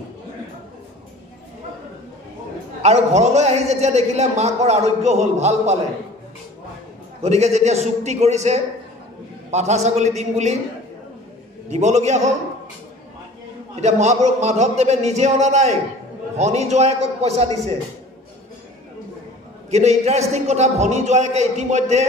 আৰু ঘৰলৈ আহি যেতিয়া দেখিলে মাকৰ আৰোগ্য হ'ল ভাল পালে। গতিকে যেতিয়া চুক্তি কৰিছে পাঠা ছাগলী দিম বুলি দিবলগীয়া হ'ল। এতিয়া মহাপুৰুষ মাধৱদেৱে নিজে অনা নাই ভনী জোৱায়েকক পইচা দিছে। কিন্তু ইণ্টাৰেষ্টিং কথা ভনী জোৱায়েকে ইতিমধ্যে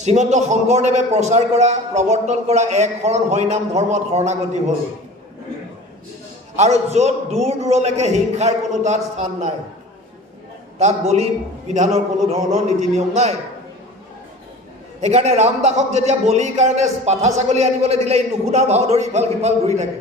শ্ৰীমন্ত শংকৰদেৱে প্ৰচাৰ কৰা প্ৰৱৰ্তন কৰা এক শৰণ হৰিনাম ধৰ্মত শৰণাগতি হ'ল। আৰু য'ত দূৰ দূৰলৈকে হিংসাৰ কোনো তাত স্থান নাই তাত বলি বিধানৰ কোনো ধৰণৰ নীতি নিয়ম নাই। সেইকাৰণে ৰামদাসক যেতিয়া বলিৰ কাৰণে পাঠা ছাগলী আনিবলৈ দিলে ই নুশুনাৰ ভাও ধৰি ইফাল সিফাল ঘূৰি থাকে।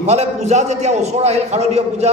ইফালে পূজা যেতিয়া ওচৰ আহিল শাৰদীয় পূজা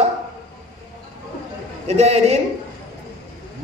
তেতিয়া এদিন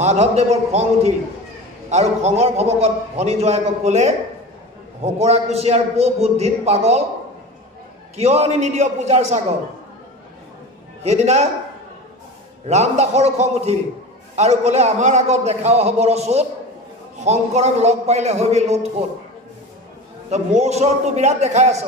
মাধৱদেৱৰ খং উঠিল। আৰু খঙৰ ভৱকত ভনী জোৱাইকক ক'লে হকৰা কুচিয়াৰ পো বুদ্ধিত পাগল কিয় আনি নিদিয় পূজাৰ ছাগল? সেইদিনা ৰামদাসৰো খং উঠিল আৰু ক'লে আমাৰ আগত দেখাও হ'ব ৰচোত শংকৰক লগ পাৰিলে হবি লোট সোত তই মোৰ ওচৰততো বিৰাট দেখাই আছ।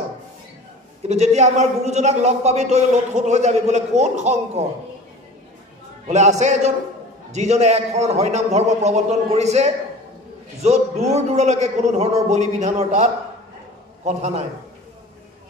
কিন্তু যেতিয়া আমাৰ গুৰুজনাক লগ পাবি তই লোট সোত হৈ যাবি। বোলে কোন শংকৰ? বোলে আছে এজন যিজনে একশৰণ হৰিনাম ধৰ্ম প্ৰৱৰ্তন কৰিছে য'ত দূৰ দূৰলৈকে কোনো ধৰণৰ বলি বিধানৰ তাত কথা নাই।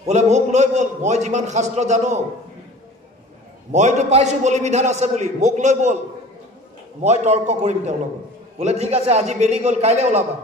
বোলে মোক লৈ ব'ল মই যিমান শাস্ত্ৰ জানো মইতো পাইছোঁ বলি বিধান আছে বুলি মোক লৈ ব'ল মই তৰ্ক কৰিম তেওঁৰ লগত বোলে ঠিক আছে আজি বেলি গ'ল কাইলৈ ওলাবা।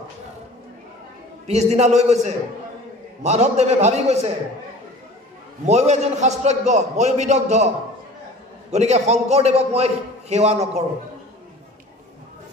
পিছদিনা লৈ গৈছে। মাধৱদেৱে ভাবি গৈছে ময়ো এজন শাস্ত্ৰজ্ঞ ময়ো বিদগ্ধ গতিকে শংকৰদেৱক মই সেৱা নকৰোঁ।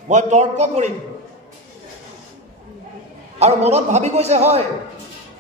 মই তৰ্ক কৰিম। আৰু মনত ভাবি গৈছে হয়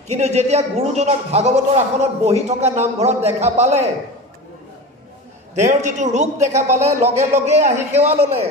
কিন্তু যেতিয়া গুৰুজনক ভাগৱতৰ আসনত বহি থকা নামঘৰত দেখা পালে তেওঁৰ যিটো ৰূপ দেখা পালে লগে লগে আহি সেৱা ল'লে।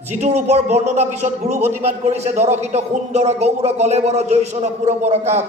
যিটো ৰূপৰ বৰ্ণনা পিছত গুৰু ভতিমাত কৰিছে দৰশিত সুন্দৰ গৌৰ কলেবৰ জৈচন পুৰবৰ কাষ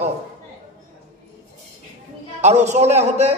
আৰু ওচৰলৈ আহোঁতে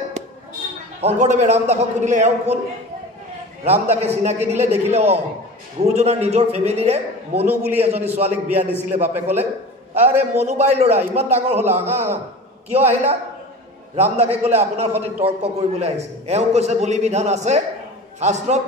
শংকৰদেৱে ৰামদাসক সুধিলে এওঁ কোন? ৰামদাসে চিনাকি দিলে দেখিলে অঁ গুৰুজনাৰ নিজৰ ফেমিলিৰে মনু বুলি এজনী ছোৱালীক বিয়া দিছিলে বাপে ক'লে আৰে মনুবাই ল'ৰা ইমান ডাঙৰ হ'লা হা কিয় আহিলা? ৰামদাসে ক'লে আপোনাৰ সৈতে তৰ্ক কৰিবলৈ আহিছে। এওঁ কৈছে বলি বিধান আছে শাস্ত্ৰত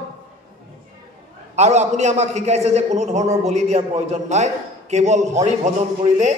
আৰু আপুনি আমাক শিকাইছে যে কোনো ধৰণৰ বলি দিয়াৰ প্ৰয়োজন নাই কেৱল হৰি ভজন কৰিলে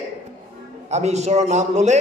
আমি ঈশ্বৰৰ নাম ল'লে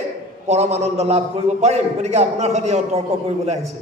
পৰমানন্দ লাভ কৰিব পাৰিম। গতিকে আপোনাৰ সৈতে তৰ্ক কৰিবলৈ আহিছে।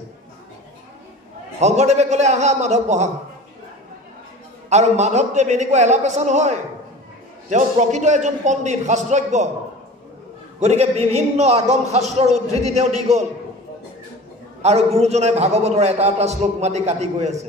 শংকৰদেৱে ক'লে আহা মাধৱ বহা। আৰু মাধৱদেৱ এনেকুৱা এলাপেচা নহয়। তেওঁ প্ৰকৃত এজন পণ্ডিত শাস্ত্ৰজ্ঞ। গতিকে বিভিন্ন আগম শাস্ত্ৰৰ উদ্ধৃতি তেওঁ দি গ'ল। আৰু গুৰুজনাই ভাগৱতৰ এটা এটা শ্লোক মাতি কাটি গৈ আছে।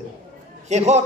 শেষত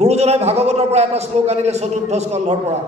গুৰুজনাই ভাগৱতৰ পৰা এটা শ্লোক আনিলে চতুৰ্থ স্কন্ধৰ পৰা।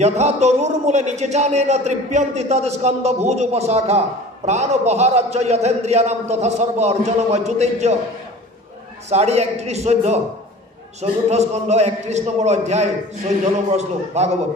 যথা তৰুৰ মূলে নিচেচানে ন তৃপ্যন্তি তদ স্কন্ধ ভুজ উপশাখা। প্ৰাণ যথেন্দ্ৰিয়া নাম তথা সৰ্ব অৰ্জনম অচ্যুতেজ্য চাৰি একত্ৰিছ চৈধ্য চতুৰ্থ স্কন্ধ একত্ৰিছ নম্বৰ অধ্যায় চৈধ্য নম্বৰ শ্লোক ভাগৱত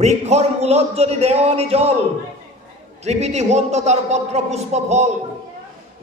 বৃক্ষৰ মূলত যদি দেৱানী জল ত্ৰিপিটি হুৱন্ত তাৰ পত্ৰ পুষ্প ফল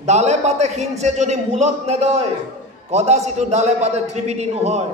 ডালে পাতে সিঞ্চে যদি মূলত নেদয় কদাচিতো ডালে পাতে ত্ৰিপিটি নহয়।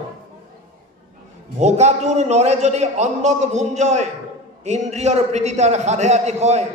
ভোকাটোৰ নৰে যদি অন্নক ভুঞ্জয় ইন্দ্ৰিয়ৰ প্ৰীতি তাৰ সাধে আতিশয়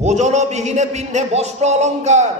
ভোজন বিহীনে পিন্ধে বস্ত্ৰ অলংকাৰ।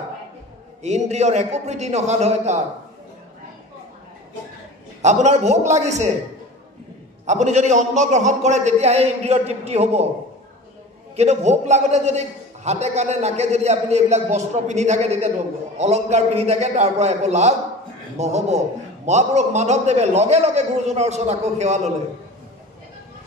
ইন্দ্ৰিয়ৰ একো প্ৰীতি নসাধ হয় তাৰ আপোনাৰ ভোক লাগিছে। আপুনি যদি অন্ন গ্ৰহণ কৰে তেতিয়াহে ইন্দ্ৰিয়ৰ তৃপ্তি হ'ব। কিন্তু ভোক লাগোতে যদি হাতে কাণে নাকে যদি আপুনি এইবিলাক বস্ত্ৰ পিন্ধি থাকে তেতিয়া অলংকাৰ পিন্ধি থাকে তাৰ পৰা একো লাভ নহ'ব। মহাপুৰুষ মাধৱদেৱে লগে লগে গুৰুজনাৰ ওচৰত আকৌ সেৱা ল'লে।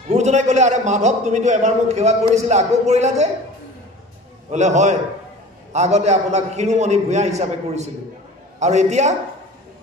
গুৰুজনাই ক'লে আৰে মাধৱ তুমিতো এবাৰ মোক সেৱা কৰিছিলা আকৌ কৰিলা যে? বোলে হয়। আগতে আপোনাক শিৰোমণি ভূঞা হিচাপে কৰিছিলোঁ। আৰু এতিয়া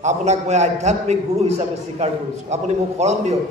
আপোনাক মই আধ্যাত্মিক গুৰু হিচাপে স্বীকাৰ কৰিছোঁ। আপুনি মোক শৰণ দিয়ক।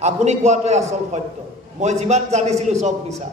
আপুনি কোৱাটোৱে আচল সত্য। মই যিমান জানিছিলোঁ চব মিছা।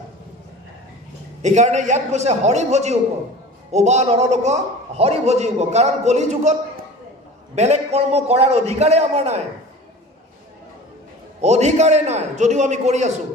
সেইকাৰণে ইয়াত কৈছে হৰি ভজি উক। ওবা নৰলোক হৰি ভজি উক। কাৰণ কলি যুগত বেলেগ কৰ্ম কৰাৰ অধিকাৰে আমাৰ নাই। অধিকাৰে নাই, যদিও আমি কৰি আছোঁ।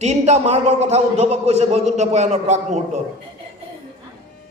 তিনিটা মাৰ্গৰ কথা উদ্ধৱক কৈছে বৈকুণ্ঠ পয়ানৰ প্ৰাক মুহূৰ্তত।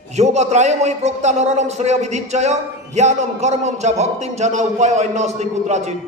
যোগ ত্ৰায়ময়ী প্ৰোক্তা নৰণম শ্ৰেয় বিধিচ্ছয় জ্ঞানম কৰ্মম চ ভক্তিম চ না উপায় অন্য অস্তি কুদ্ৰাচিত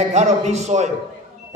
এঘাৰ বিশ ছয়,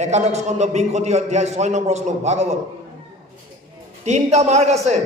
একাদশ স্কন্ধ বিংশতি অধ্যায় ছয় নম্বৰ শ্লোক, ভাগৱত। তিনিটা মাৰ্গ আছে।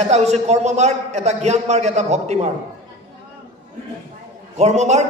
এটা হৈছে কৰ্ম মাৰ্গ এটা জ্ঞান মাৰ্গ, এটা ভক্তি মাৰ্গ। কৰ্ম মাৰ্গ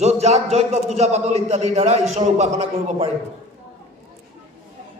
য'ত যাগ যজ্ঞ পূজা পাতল ইত্যাদিৰ দ্বাৰা ঈশ্বৰৰ উপাসনা কৰিব পাৰিব।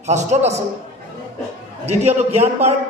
শাস্ত্ৰত আছে। দ্বিতীয়টো জ্ঞান মাৰ্গ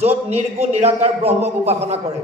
য'ত নিৰ্গুণ নিৰাকাৰ ব্ৰহ্মক উপাসনা কৰে।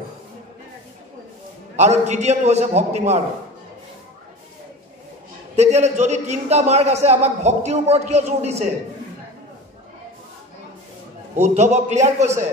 আৰু তৃতীয়টো হৈছে ভক্তি মাৰ্গ। তেতিয়াহ'লে যদি তিনিটা মাৰ্গ আছে আমাক ভক্তিৰ ওপৰত কিয় জোৰ দিছে? উদ্ধৱক ক্লিয়াৰ কৈছে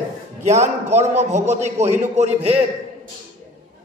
জ্ঞান কৰ্ম ভকতি কহিলো কৰি ভেদ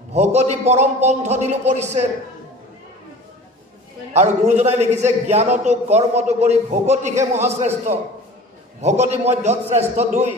ভকতি পৰম পন্থ দিলো পৰিছে আৰু গুৰুজনাই লিখিছে জ্ঞানতো কৰ্মটো কৰি ভকতিহে মহাশ্ৰেষ্ঠ। ভকতি মধ্যত শ্ৰেষ্ঠ দুই।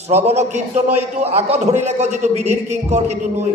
শ্ৰৱণ কীৰ্তন এইটো আকৌ ধৰিলে কয় যিটো বিধিৰ কিংকৰ সিটো নৈ।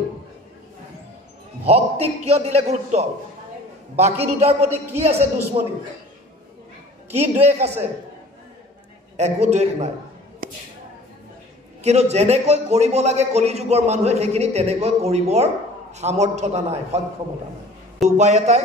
ভক্তিক কিয় দিলে গুৰুত্ব? বাকী দুটাৰ প্ৰতি কি আছে দুশ্মনী? কি দ্বেষ আছে? একো দ্বেষ নাই। কিন্তু যেনেকৈ কৰিব লাগে কলিযুগৰ মানুহে সেইখিনি তেনেকৈ কৰিবৰ সামৰ্থ্যতা নাই সক্ষমতা নাই। উপায় এটাই।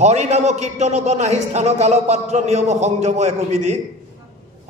হৰিনাম কীৰ্তনত নাহি স্থান কাল পাত্ৰ নিয়ম সংযম একো বিধি।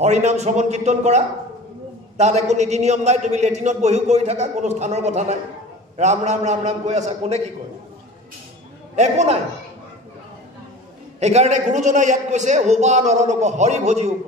হৰিনাম শ্ৰৱণ কীৰ্তন কৰা। তাত একো নীতি নিয়ম নাই তুমি লেট্ৰিনত বহিও কৰি থাকা কোনো স্থানৰ কথা নাই। ৰাম ৰাম ৰাম ৰাম কৈ আছা কোনে কি কয়? একো নাই। সেইকাৰণে গুৰুজনাই ইয়াত কৈছে হোবা নৰলোক হৰি ভজি উপ।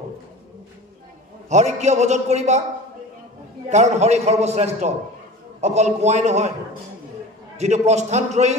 হৰি কিয় ভোজন কৰিবা? কাৰণ হৰি সৰ্বশ্ৰেষ্ঠ। অকল কোৱাই নহয়। যিটো প্ৰস্থানত্ৰয়ী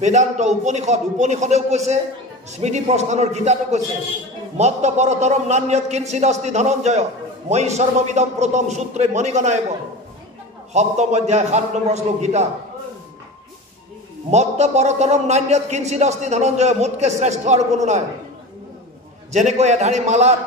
বেদান্ত উপনিষদ উপনিষদেও কৈছে স্মৃতি প্ৰস্থানৰ গীতাটো কৈছে মত্ত পৰতৰম নান্যত কিঞ্চিত অস্তি ধনঞ্জয় মই সৰ্ববিদম প্ৰথম সূত্ৰে মণিগণায়ব। সপ্তম অধ্যায় সাত নম্বৰ শ্লোক গীতা। মত্ত পৰতৰম নান্যত কিঞ্চিত অস্তি ধনঞ্জয় মোতকৈ শ্ৰেষ্ঠ আৰু কোনো নাই। যেনেকৈ এধাৰী মালাত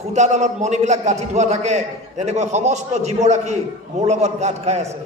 সূতাডালত মণিবিলাক গাঁঠি থোৱা থাকে তেনেকৈ সমস্ত জীৱ ৰাখি মোৰ লগত গাঁঠ খাই আছে।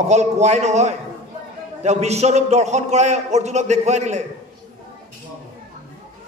অকল কোৱাই নহয় তেওঁ বিশ্বৰূপ দৰ্শন কৰাই অৰ্জুনক দেখুৱাই দিলে।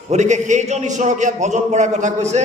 গতিকে সেইজন ঈশ্বৰক ইয়াত ভজন কৰাৰ কথা কৈছে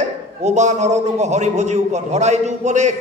ওবা নৰলোক হৰি ভজি উপ ধৰা এইটো উপদেশ।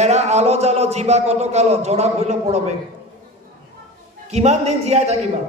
এৰা আল জাল জীৱা কটকাল জৰা ভৈল পৰবে। কিমান দিন জীয়াই থাকিবা?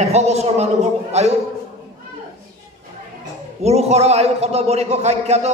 এশ বছৰ মানুহৰ আয়ুস পুৰুষৰ আয়ুস শত বৰিষ সাক্ষাৎ।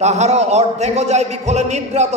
তাহাৰ অৰ্ধেক যায় বিফলে নিদ্ৰাত।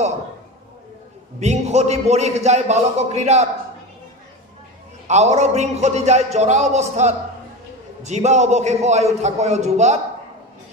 বিংশতি বৰিষ যায় বালক ক্ৰীড়াত আৱৰ বিংশতি যায় জৰা অৱস্থাত জীৱা অৱশেষ আয়ু থাকয় যুৱাত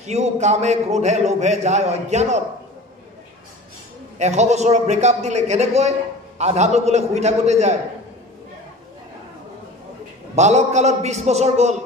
সিও কামে ক্ৰোধে লোভে যায় অজ্ঞানত। এশ বছৰৰ ব্ৰেকআপ দিলে কেনেকৈ? আধাটো বোলে শুই থাকোঁতে যায়। বালক কালত বিছ বছৰ গ'ল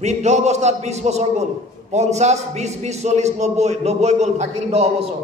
বৃদ্ধ অৱস্থাত বিছ বছৰ গ'ল পঞ্চাছ বিছ বিছ চল্লিছ নব্বৈ নব্বৈ গ'ল থাকিল দহ বছৰ।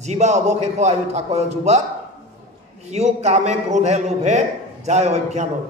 জীৱা অৱশেষ আয়ু থাকয় যুৱাত সিও কামে ক্ৰোধে লোভে যায় অজ্ঞানত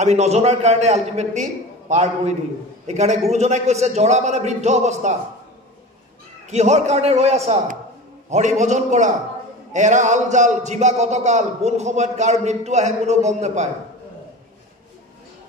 আমি নজনাৰ কাৰণে আল্টিমেটলি পাৰ কৰি দিলোঁ সেইকাৰণে গুৰুজনাই কৈছে জৰা মানে বৃদ্ধ অৱস্থা কিহৰ কাৰণে ৰৈ আছা হৰি ভজন কৰা এৰা আল জাল জীৱা কতকাল কোন সময়ত কাৰ মৃত্যু আহে কোনেও গম নাপায়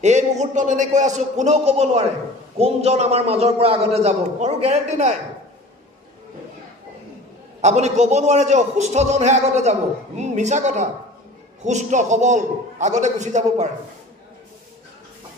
এই মুহূৰ্তত এনেকৈ আছোঁ কোনেও ক'ব নোৱাৰে কোনজন আমাৰ মাজৰ পৰা আগতে যাব আৰু গেৰেণ্টি নাই আপুনি ক'ব নোৱাৰে যে অসুস্থজনহে আগতে যাব। মিছা কথা। সুস্থ সবল আগতে গুচি যাব পাৰে।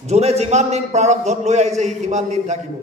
যোনে যিমান দিন প্ৰাৰব্ধত লৈ আহিছে সি সিমান দিন থাকিব।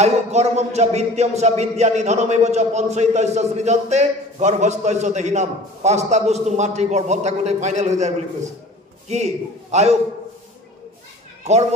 আয়ু কৰ্মম চ বিদ্যম চ বিদ্যা নিধনমেব চ পঞ্চৈতস্য সৃজন্তে গৰ্ভস্থস্য দেহি নাম। পাঁচটা বস্তু মাতৃ গৰ্ভত থাকোঁতে ফাইনেল হৈ যায় বুলি কৈছে। কি? আয়ু কৰ্ম।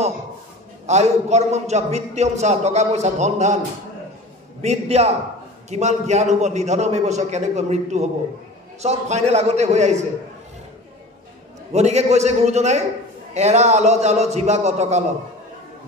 আয়ু কৰ্মম চ বিত্তম চা টকা পইচা ধন ধান। বিদ্যা কিমান জ্ঞান হ'ব নিধনম এবছৰ কেনেকৈ মৃত্যু হ'ব? চব ফাইনেল আগতে হৈ আহিছে। গতিকে কৈছে গুৰুজনাই এৰা আল জাল জীৱা কটকাল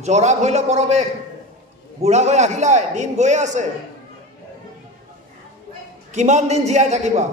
জৰা ভৈল পৰৱেশ বুঢ়া হৈ আহিলাই দিন গৈয়ে আছে। কিমান দিন জীয়াই থাকিবা?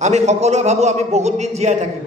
আমি সকলোৱে ভাবোঁ আমি বহুত দিন জীয়াই থাকিম।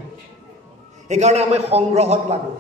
সেইকাৰণে আমি সংগ্ৰহত লাগোঁ।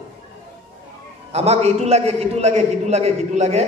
আমাক এইটো লাগে সিটো লাগে সিটো লাগে সিটো লাগে।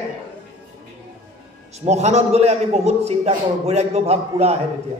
শ্মশানত গ'লে আমি বহুত চিন্তা কৰোঁ বৈৰাগ্য ভাৱ পূৰা আহে তেতিয়া।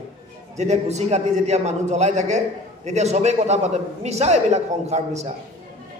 যেতিয়া গুচি কাটি যেতিয়া মানুহ জ্বলাই থাকে তেতিয়া চবেই কথা পাতে মিছা এইবিলাক সংসাৰ মিছা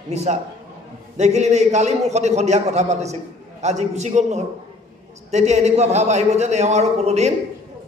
মিছা। দেখিলি নে কালি মোৰ সৈতে সন্ধিয়া কথা পাতিছিল। আজি গুচি গ'ল নহয়। তেতিয়া এনেকুৱা ভাৱ আহিব যেন এওঁ আৰু কোনোদিন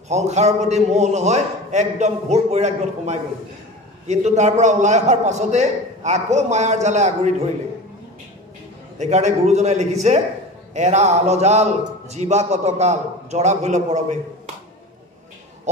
সংসাৰৰ প্ৰতি মোহ নহয় একদম ঘোৰ বৈৰাগ্যত সোমাই গ'ল। কিন্তু তাৰ পৰা ওলাই অহাৰ পাছতে আকৌ মায়াৰ জালে আগুৰি ধৰিলে। সেইকাৰণে গুৰুজনাই লিখিছে এৰা আলজাল জীৱা কতকাল জৰা ভৈল পৰৱে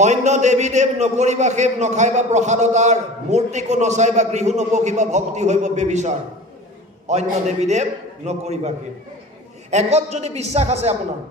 অন্য দেৱী দেৱ নকৰিবা সেৱ নখাইবা প্ৰসাদতাৰ মূৰ্তিকো নচাইবা গৃহু নপকিবা ভক্তি হৈব বেবিচাৰ অন্য দেৱী দেৱ নকৰিবা সেৱ একত যদি বিশ্বাস আছে আপোনাৰ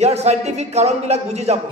ইয়াৰ চাইণ্টিফিক কাৰণবিলাক বুজি যাব।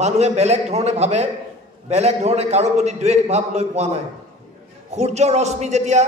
মানুহে বেলেগ ধৰণে ভাবে বেলেগ ধৰণে কাৰো প্ৰতি দ্বেষ ভাৱ লৈ পোৱা নাই। সূৰ্য ৰশ্মি যেতিয়া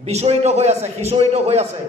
বিচৰিত হৈ আছে সিঁচৰিত হৈ আছে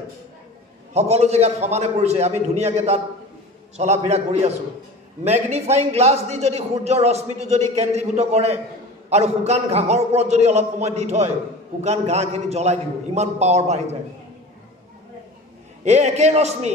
সকলো জেগাত সমানে পৰিছে। আমি ধুনীয়াকৈ তাত চলা ফিৰা কৰি আছোঁ। মেগনিফাইং গ্লাছ দি যদি সূৰ্যৰ ৰশ্মিটো যদি কেন্দ্ৰীভূত কৰে আৰু শুকান ঘাঁহৰ ওপৰত যদি অলপ সময় দি থয় শুকান ঘাঁহখিনি জ্বলাই দিব। ইমান পাৱাৰ বাঢ়ি যায়। এই একে ৰশ্মি।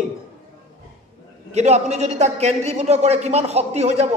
কিন্তু আপুনি যদি তাক কেন্দ্ৰীভূত কৰে কিমান শক্তি হৈ যাব?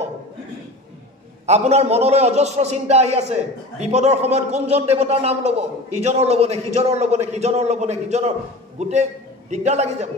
আপোনাৰ মনলৈ অজস্ৰ চিন্তা আহি আছে। বিপদৰ সময়ত কোনজন দেৱতাৰ নাম ল'ব? ইজনৰ ল'বনে সিজনৰ ল'বনে সিজনৰ ল'বনে সিজনৰ? গোটেই দিগদাৰ লাগি যাব।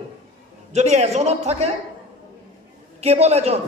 যদি এজনত থাকে কেৱল এজন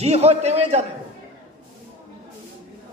যি হয় তেওঁৱে জানে।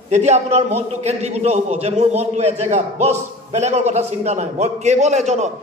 তেতিয়া আপোনাৰ মনটো কেন্দ্ৰীভূত হ'ব যে মোৰ মনটো এজেগাত বছ বেলেগৰ কথা চিন্তা নাই। মই কেৱল এজনত।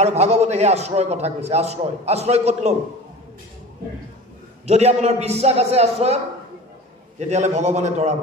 আৰু ভাগৱতে সেই আশ্ৰয়ৰ কথা কৈছে আশ্ৰয়। আশ্ৰয় ক'ত ল'ম? যদি আপোনাৰ বিশ্বাস আছে আশ্ৰয়ত তেতিয়াহ'লে ভগৱানে তৰাব।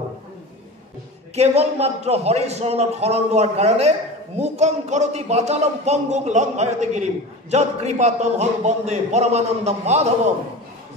কেৱল মাত্ৰ হৰি চৰণত শৰণ লোৱাৰ কাৰণে মুকং কৰতি বাচালম পংগুক লং হয়তে গিৰিম। যত কৃপা তমহং বন্দে পৰমানন্দম মাধৱম।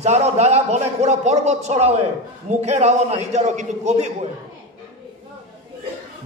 যাৰ দয়া বলে কোৰা পৰ্বত চৰাৱে মুখে ৰাৱ নাহি যাৰ কিন্তু কবি হৈ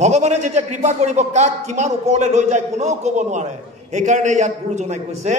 ভগৱানে যেতিয়া কৃপা কৰিব কাক কিমান ওপৰলৈ লৈ যায় কোনেও ক'ব নোৱাৰে। সেইকাৰণে ইয়াত গুৰুজনাই কৈছে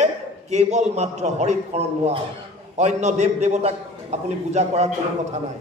কেৱল মাত্ৰ হৰিত শৰণ লোৱা। অন্য দেৱ দেৱতাক আপুনি পূজা কৰাৰ কোনো কথা নাই।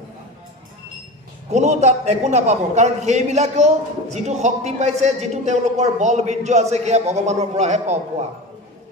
কোনো তাত একো নাপাব। কাৰণ সেইবিলাকেও যিটো শক্তি পাইছে যিটো তেওঁলোকৰ বল বীৰ্য আছে সেয়া ভগৱানৰ পৰাহে পাওঁ পোৱা।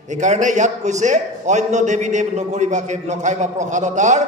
সেইকাৰণে ইয়াত কৈছে অন্য দেৱী দেৱ নকৰিবা সেই নখাইবা প্ৰসাদতাৰ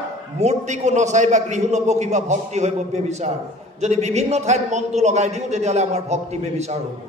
মূৰ্তিকো নচাইবা গৃহ নপকিবা ভক্তি হৈ বেবিচাৰ যদি বিভিন্ন ঠাইত মনটো লগাই দিওঁ তেতিয়াহ'লে আমাৰ ভক্তি বেবিচাৰ হ'ব।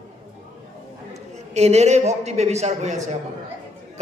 এনেৰে ভক্তি বেবিচাৰ হৈ আছে আমাৰ।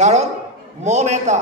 কাৰণ মন এটা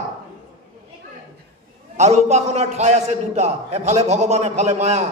আৰু উপাসনাৰ ঠাই আছে দুটা। এফালে ভগৱান এফালে মায়া।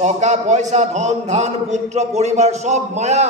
টকা পইচা ধন ধান পুত্ৰ পৰিবাৰ চব মায়া।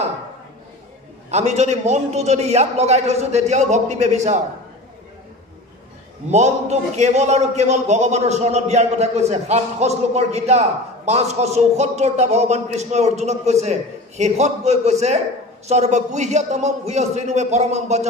আমি যদি মনটো যদি ইয়াত লগাই থৈছোঁ তেতিয়াও ভক্তি বেবিচাৰ। মনটো কেৱল আৰু কেৱল ভগৱানৰ চৰণত দিয়াৰ কথা কৈছে। সাতশ শ্লোকৰ গীতা পাঁচশ চৌসত্তৰটা ভগৱান কৃষ্ণই অৰ্জুনক কৈছে। শেষত গৈ কৈছে সৰ্বগুহ্যতম ভূয় শ্ৰীনুৱে পৰমাম বচ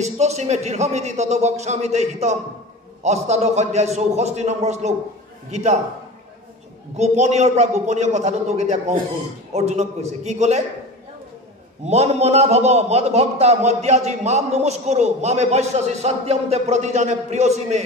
ইষ্টসীমে দৃঢ়মিতি তত বক্সামিতে হিতম। অষ্টাদশ অধ্যায় চৌষষ্ঠি নম্বৰ শ্লোক গীতা। গোপনীয়ৰ পৰা গোপনীয় কথাটো তোক এতিয়া কওঁ শুন। অৰ্জুনক কৈছে কি ক'লে? মন মনা ভৱ মদ ভক্তা মদ্যাজী মাম নমস্কৰো মামে বৈশ্যসী সত্যন্তে প্ৰতিজানে প্ৰিয়সীমে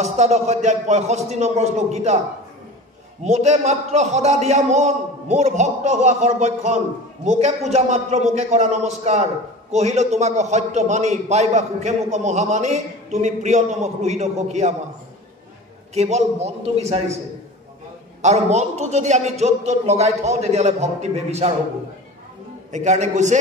অষ্টাদশ অধ্যায় পঁয়ষষ্ঠি নম্বৰ শ্লোক গীতা। মোতে মাত্ৰ সদা দিয়া মন মোৰ ভক্ত হোৱা সৰ্বক্ষণ। মোকে পূজা মাত্ৰ মোকে কৰা নমস্কাৰ। কহিলো তোমাক সত্য মানি পাইবা সুখে মোক মহামানি তুমি প্ৰিয়তম সুহৃদ সখীয়া মা। কেৱল মনটো বিচাৰিছে। আৰু মনটো যদি আমি য'ত ত'ত লগাই থওঁ তেতিয়াহ'লে ভক্তি বেবিচাৰ হ'ব। সেইকাৰণে কৈছে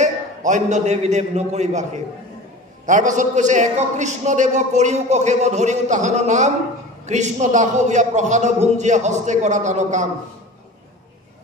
অন্য দেৱী দেৱ নকৰিবা সেৱ। তাৰপাছত কৈছে এক কৃষ্ণ দেৱ কৰিও কষেব ধৰিও তাহান নাম। কৃষ্ণ দাস হোৱা প্ৰসাদ ভুঞ্জিয়া হস্তে কৰা তান কাম।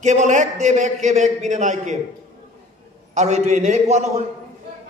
কেৱল এক দেৱ এক কেৱ এক বিনে নাই কেৱ। আৰু এইটো এনেই কোৱা নহয়।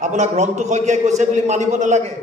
আপোনাক ৰন্তু শইকীয়াই কৈছে বুলি মানিব নালাগে।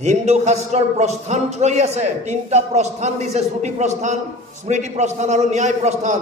হিন্দু শাস্ত্ৰৰ প্ৰস্থান ত্ৰয়ী আছে। তিনিটা প্ৰস্থান দিছে শ্ৰুতি প্ৰস্থান স্মৃতি প্ৰস্থান আৰু ন্যায় প্ৰস্থান।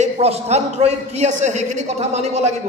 এই প্ৰস্থান ত্ৰয়ীত কি আছে সেইখিনি কথা মানিব লাগিব।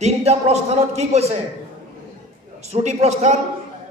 তিনিটা প্ৰস্থানত কি কৈছে? শ্ৰুতি প্ৰস্থান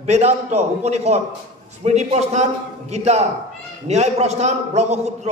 বেদান্ত উপনিষদ স্মৃতি প্ৰস্থান গীতা ন্যায় প্ৰস্থান ব্ৰহ্মসূত্ৰ।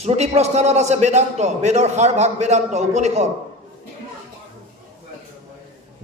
শ্ৰুতি প্ৰস্থানত আছে বেদান্ত বেদৰ সাৰ ভাগ বেদান্ত উপনিষদ।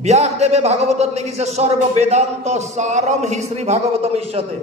ব্যাসদেৱে ভাগৱতত লিখিছে সৰ্ব বেদান্ত সাৰম হি শ্ৰী ভাগৱতম ইচ্ছতে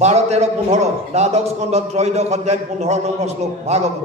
বাৰ তেৰ পোন্ধৰ দ্বাদশ স্কন্ধ ত্ৰয়োদশ অধ্যায় পোন্ধৰ নম্বৰ শ্লোক ভাগৱত।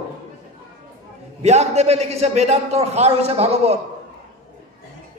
ব্যাসদেৱে লিখিছে বেদান্তৰ সাৰ হৈছে ভাগৱত।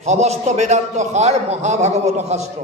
সমস্ত বেদান্ত সাৰ মহাভাগৱত শাস্ত্ৰ।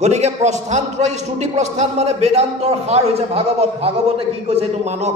গতিকে প্ৰস্থানত্ৰয়ী শ্ৰুতি প্ৰস্থান মানে বেদান্তৰ সাৰ হৈছে ভাগৱত। ভাগৱতে কি কৈছে এইটো মানক?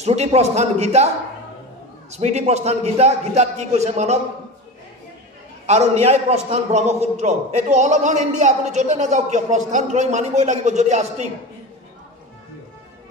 শ্ৰুতি প্ৰস্থান গীতা স্মৃতি প্ৰস্থান গীতা গীতাত কি কৈছে মানৱ? আৰু ন্যায় প্ৰস্থান ব্ৰহ্মসূত্ৰ। এইটো অল অভাৰ ইণ্ডিয়া আপুনি য'তে নাযাওক কিয়? প্ৰস্থান ত্ৰয় মানিবই লাগিব যদি আস্তিক।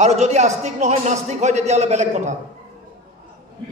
আৰু যদি আস্তিক নহয় নাস্তিক হয় তেতিয়াহ'লে বেলেগ কথা।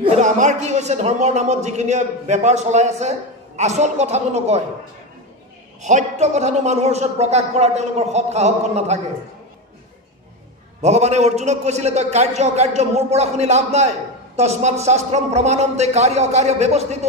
কিন্তু আমাৰ কি হৈছে ধৰ্মৰ নামত যিখিনিয়ে বেপাৰ চলাই আছে আচল কথাটো নকয়। সত্য কথাটো মানুহৰ ওচৰত প্ৰকাশ কৰাৰ তেওঁলোকৰ সৎ সাহসখন নাথাকে। ভগৱানে অৰ্জুনক কৈছিলে তই কাৰ্য অকাৰ্য মোৰ পৰা শুনি লাভ নাই। তস্মাৎ শাস্ত্ৰম প্ৰমাণম তে কাৰ্য অকাৰ্য ব্যৱস্থিত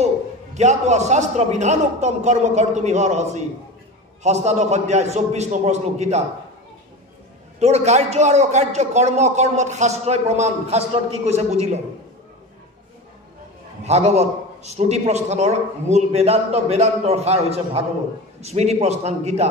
জ্ঞাত শাস্ত্ৰ বিধানোক্তম কৰ্ম কৰ তুমি হৰ হচি সস্তাদশ অধ্যায় চৌব্বিছ নম্বৰ শ্লোক গীতা তোৰ কাৰ্য আৰু অকাৰ্য কৰ্ম কৰ্মত শাস্ত্ৰই প্ৰমাণ শাস্ত্ৰত কি কৈছে বুজি ল ভাগৱত শ্ৰুতি প্ৰস্থানৰ মূল বেদান্ত বেদান্তৰ সাৰ হৈছে ভাগৱত স্মৃতি প্ৰস্থান গীতা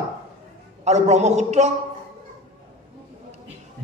আৰু ব্ৰহ্মসূত্ৰ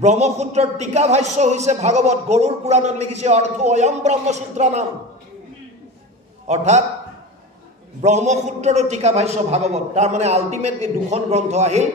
ব্ৰহ্মসূত্ৰৰ টিকা ভাষ্য হৈছে ভাগৱত গৰুৰ পুৰাণত লিখিছে অৰ্থ অয়ম ব্ৰহ্মসূত্ৰ নাম। অৰ্থাৎ ব্ৰহ্মসূত্ৰৰো টিকা ভাষ্য ভাগৱত। তাৰমানে আল্টিমেটলি দুখন গ্ৰন্থ আহিল।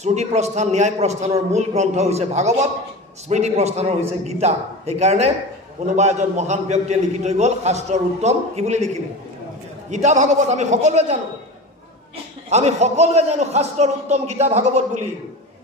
শ্ৰুতি প্ৰস্থান ন্যায় প্ৰস্থানৰ মূল গ্ৰন্থ হৈছে ভাগৱত স্মৃতি প্ৰস্থানৰ হৈছে গীতা। সেইকাৰণে কোনোবা এজন মহান ব্যক্তিয়ে লিখি থৈ গ'ল শাস্ত্ৰৰ উত্তম। কি বুলি লিখিলে? গীতা ভাগৱত আমি সকলোৱে জানো। আমি সকলোৱে জানো শাস্ত্ৰৰ উত্তম গীতা ভাগৱত বুলি।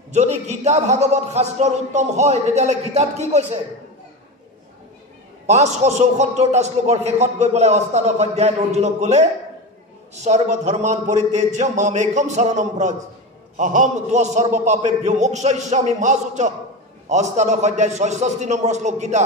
যদি গীতা ভাগৱত শাস্ত্ৰৰ উত্তম হয় তেতিয়াহ'লে গীতাত কি কৈছে? পাঁচশ চৌসত্তৰটা শ্লোকৰ শেষত গৈ পেলাই অষ্টাদশ অধ্যায়ত অৰ্জুনক ক'লে সৰ্বধৰ্মান পৰিত্যাজ্য মাম একম শৰণম ব্ৰজ। অহম ত্ব সৰ্বপাপে মোক্ষস্বামী মা সূচ। অষ্টাদশ অধ্যায় ছয়ষষ্ঠি নম্বৰ শ্লোক গীতা।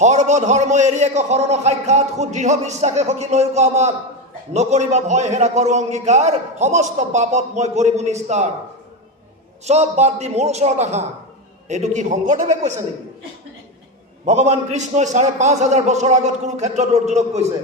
সৰ্বধৰ্ম এৰি এক শৰণ সাক্ষাৎ সুদৃঢ় বিশ্বাসে সখী নৈক আমাক। নকৰিবা ভয় হেৰা কৰোঁ অংগীকাৰ সমস্ত পাপত মই কৰিম নিস্তাৰ চব বাদ দি মোৰ ওচৰত আহা। এইটো কি শংকৰদেৱে কৈছে নেকি? ভগৱান কৃষ্ণই চাৰে পাঁচ হাজাৰ বছৰ আগত কুৰুক্ষেত্ৰত অৰ্জুনক কৈছে।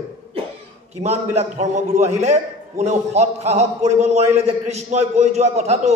কিমানবিলাক ধৰ্মগুৰু আহিলে কোনেও সৎ সাহস কৰিব নোৱাৰিলে যে কৃষ্ণই কৈ যোৱা কথাটো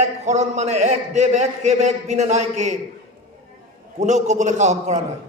এক শৰণ মানে এক দেৱ এক কেৱ এক বিনে নাই কে। কোনেও ক'বলৈ সাহস কৰা নাই।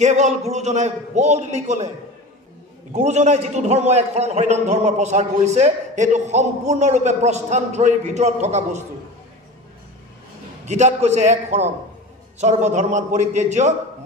কেৱল গুৰুজনাই বল্ডলি ক'লে। গুৰুজনাই যিটো ধৰ্ম এক শৰণ হৰিনাম ধৰ্মৰ প্ৰচাৰ কৰিছে সেইটো সম্পূৰ্ণৰূপে প্ৰস্থানত্ৰয়ীৰ ভিতৰত থকা বস্তু। গীতাত কৈছে এক শৰণ সৰ্বধৰ্মাত পৰিত্যাজ্য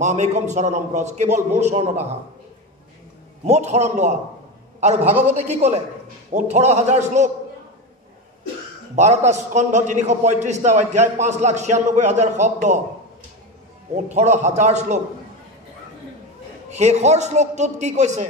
মামেকম শৰণম ব্ৰজ কেৱল মোৰ চৰণত আহা। মুঠ শৰণ লোৱা। আৰু ভাগৱতে কি ক'লে? ওঠৰ হাজাৰ শ্লোক। বাৰটা স্কন্ধ তিনিশ পঁয়ত্ৰিছটা অধ্যায় পাঁচ লাখ ছিয়ান্নব্বৈ হাজাৰ শব্দ। ওঠৰ হাজাৰ শ্লোক। শেষৰ শ্লোকটোত কি কৈছে?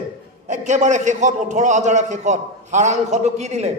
একেবাৰে শেষত ওঠৰ হাজাৰৰ শেষত। সাৰাংশটো কি দিলে?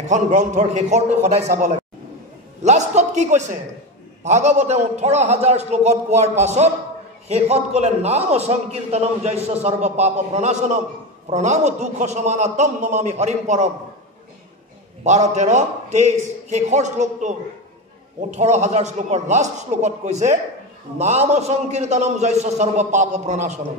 এখন গ্ৰন্থৰ শেষৰটো সদায় চাব লাগে। কি কৈছে? ভাগৱতে ওঠৰ হাজাৰ শ্লোকত কোৱাৰ পাছত শেষত ক'লে নাম সংকীৰ্তনম জৈশ্য সৰ্ব পাপ প্ৰণাশনম প্ৰণাম দুখ সমানাতম নমামি হৰিম পৰম। বাৰ তেৰ তেইছ শেষৰ শ্লোকটো ওঠৰ হাজাৰ শ্লোকৰ লাষ্ট শ্লোকত কৈছে নাম সংকীৰ্তনম জৈশ্য সৰ্ব পাপ প্ৰণাশনম।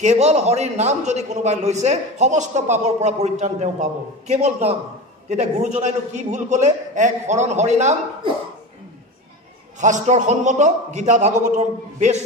কেৱল হৰিৰ নাম যদি কোনোবাই লৈছে সমস্ত পাপৰ পৰা পৰিত্ৰাণ তেওঁ পাব। কেৱল নাম। তেতিয়া গুৰুজনাইনো কি ভুল ক'লে? এক শৰণ হৰি নাম শাস্ত্ৰৰ সন্মত গীতা ভাগৱতৰ বেছ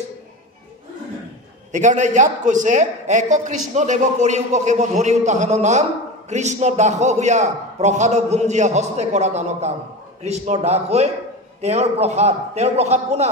সেইকাৰণে ইয়াত কৈছে এক কৃষ্ণ দেৱ কৰিও কষেব ধৰিও তাহান নাম কৃষ্ণ দাস হৈয়া প্ৰসাদ গুঞ্জিয়া হস্তে কৰা দান কাম। কৃষ্ণৰ দাস হৈ তেওঁৰ প্ৰসাদ তেওঁৰ প্ৰসাদ শুনা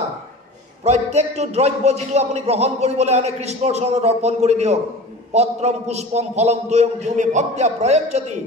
প্ৰত্যেকটো দ্ৰব্য যিটো আপুনি গ্ৰহণ কৰিবলৈ আনে কৃষ্ণৰ চৰণত অৰ্পণ কৰি দিয়ক। পত্ৰম পুষ্পম ফলম দ্বয়ম জুমে ভক্তিয়া প্ৰয়োজ্যতি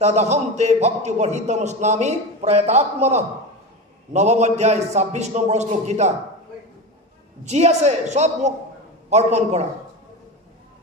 তদহম তে ভক্তি বৰ্হিতম স্নামী প্ৰয়তাত্মন নৱম অধ্যায় ছাব্বিছ নম্বৰ শ্লোক গীতা। যি আছে চব মোক অৰ্পণ কৰা।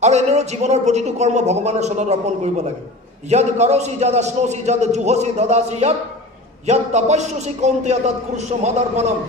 আৰু এনেদৰে জীৱনৰ প্ৰতিটো কৰ্ম ভগৱানৰ চৰণত অৰ্পণ কৰিব লাগে। যদ কৰচি যদ অশ্নচি যদ জুহচি দদাচি যদ যদ তপস্যচি কৌন্তে তৎ কুৰুষ মদৰ্পণম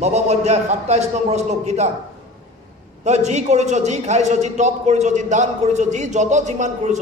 নৱম অধ্যায় সাতাইছ নম্বৰ শ্লোক গীতা। তই যি কৰিছ যি খাইছ যি তপ কৰিছ যি দান কৰিছ যি যত যিমান কৰিছ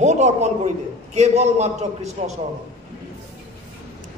মুঠ অৰ্পণ কৰি দে। কেৱল মাত্ৰ কৃষ্ণ চৰণ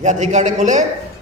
ইয়াত সেইকাৰণে ক'লে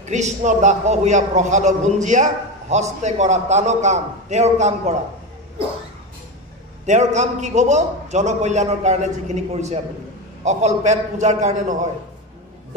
কৃষ্ণ দাস হৈয়া প্ৰসাদ গুঞ্জিয়া হস্তে কৰা টান কাম তেওঁৰ কাম কৰা। তেওঁৰ কাম কি হ'ব? জনকল্যাণৰ কাৰণে যিখিনি কৰিছে আপুনি। অকল পেট পূজাৰ কাৰণে নহয়।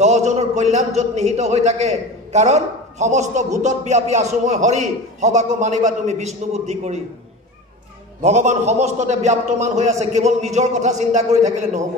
দহজনৰ কল্যাণ য'ত নিহিত হৈ থাকে। কাৰণ সমস্ত ভূতত ব্যাপী আছো মই হৰি সবাকো মানিবা তুমি বিষ্ণু বুদ্ধি কৰি। ভগৱান সমস্ততে ব্যাপ্তমান হৈ আছে কেৱল নিজৰ কথা চিন্তা কৰি থাকিলে নহ'ব।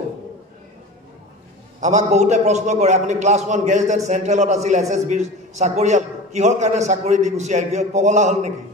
আমাক বহুতে প্ৰশ্ন কৰে আপুনি ক্লাছ ওৱান গেজেটেড চেণ্ট্ৰেলত আছিল এছ এছ বিৰ চাকৰিয়াল কিহৰ কাৰণে চাকৰি দি গুচি আহিল? কিয় পগলা হ'ল নেকি?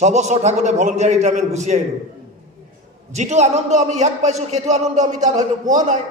ছবছৰ থাকোঁতে ভলণ্টিয়াৰ ৰিটায়াৰমেণ্ট গুচি আহিলোঁ। যিটো আনন্দ আমি ইয়াত পাইছোঁ সেইটো আনন্দ আমি তাত হয়তো পোৱা নাই।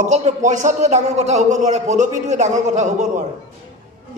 অকলতো পইচাটোৱে ডাঙৰ কথা হ'ব নোৱাৰে পদবীটোৱে ডাঙৰ কথা হ'ব নোৱাৰে।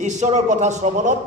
ঈশ্বৰৰ কথা শ্ৰৱণত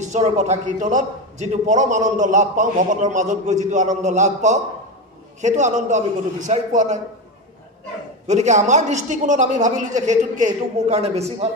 ঈশ্বৰৰ কথা কীৰ্তনত যিটো পৰম আনন্দ লাভ পাওঁ ভকতৰ মাজত গৈ যিটো আনন্দ লাভ পাওঁ সেইটো আনন্দ আমি ক'তো বিচাৰি পোৱা নাই। গতিকে আমাৰ দৃষ্টিকোণত আমি ভাবিলোঁ যে সেইটোতকৈ এইটো মোৰ কাৰণে বেছি ভাল।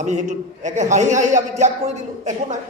আমি সেইটোত একে হাঁহি হাঁহি আমি ত্যাগ কৰি দিলোঁ একো নাই।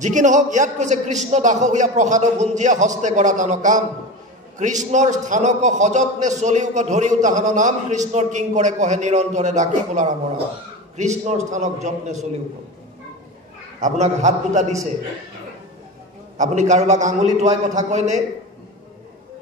যি কি নহওক ইয়াত কৈছে কৃষ্ণ দাস হৈয়া প্ৰসাদ গুঞ্জিয়া হস্তে কৰা টান কাম। কৃষ্ণৰ স্থানক সযত্নে চলিওক ধৰিও তাহান নাম কৃষ্ণৰ কিং কৰে কহে নিৰন্তৰে ডাকি বোলাৰ আমাৰ কৃষ্ণৰ স্থানক যত্নে চলিওক আপোনাক হাত দুটা দিছে। আপুনি কাৰোবাক আঙুলি টোৱাই কথা কয়নে?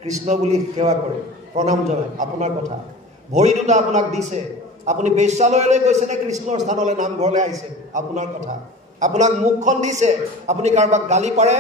কৃষ্ণ বুলি সেৱা কৰে। প্ৰণাম জনায়। আপোনাৰ কথা। ভৰি দুটা আপোনাক দিছে। আপুনি বেশ্যালয়লৈ গৈছেনে? কৃষ্ণৰ স্থানলৈ নামঘৰলৈ আহিছে। আপোনাৰ কথা। আপোনাক মুখখন দিছে। আপুনি কাৰোবাক গালি পাৰে?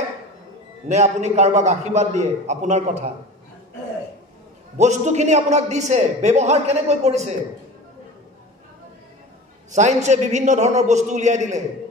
নে আপুনি কাৰোবাক আশীৰ্বাদ দিয়ে? আপোনাৰ কথা। বস্তুখিনি আপোনাক দিছে। ব্যৱহাৰ কেনেকৈ কৰিছে? চায়েন্সে বিভিন্ন ধৰণৰ বস্তু উলিয়াই দিলে।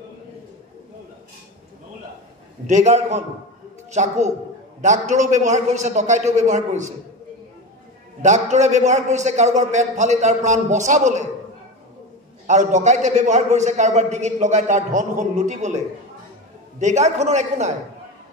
ডেগাৰখন চাকু। ডাক্তৰেও ব্যৱহাৰ কৰিছে ডকাইতেও ব্যৱহাৰ কৰিছে। ডাক্তৰে ব্যৱহাৰ কৰিছে কাৰোবাৰ পেট ফালি তাৰ প্ৰাণ বচাবলৈ। আৰু ডকাইতে ব্যৱহাৰ কৰিছে কাৰোবাৰ ডিঙিত লগাই তাৰ ধন সোণ লুটিবলৈ। ডেগাৰখনৰ একো নাই।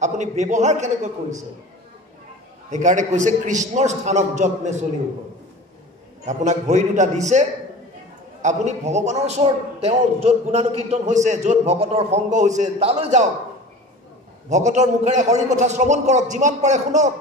আপুনি ব্যৱহাৰ কেনেকৈ কৰিছে? সেইকাৰণে কৈছে কৃষ্ণৰ স্থানক যত্নে চলিব আপোনাক ভৰি দুটা দিছে। আপুনি ভগৱানৰ ওচৰত তেওঁৰ য'ত গুণানুকীৰ্তন হৈছে য'ত ভকতৰ সংগ হৈছে তালৈ যাওক। ভকতৰ মুখেৰে হৰি কথা শ্ৰৱণ কৰক যিমান পাৰে শুনক।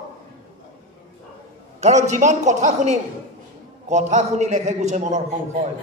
কাৰণ যিমান কথা শুনিম কথা শুনিলেহে গুচে মনৰ সংশয়।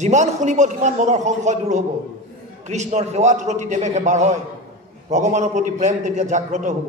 যিমান শুনিব সিমান মনৰ সংশয় দূৰ হ'ব। কৃষ্ণৰ সেৱাত ৰতি দেৱেশে বাঢ়য় ভগৱানৰ প্ৰতি প্ৰেম তেতিয়া জাগ্ৰত হ'ব।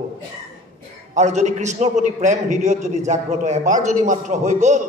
আৰু যদি কৃষ্ণৰ প্ৰতি প্ৰেম হৃদয়ত যদি জাগ্ৰত এবাৰ যদি মাত্ৰ হৈ গ'ল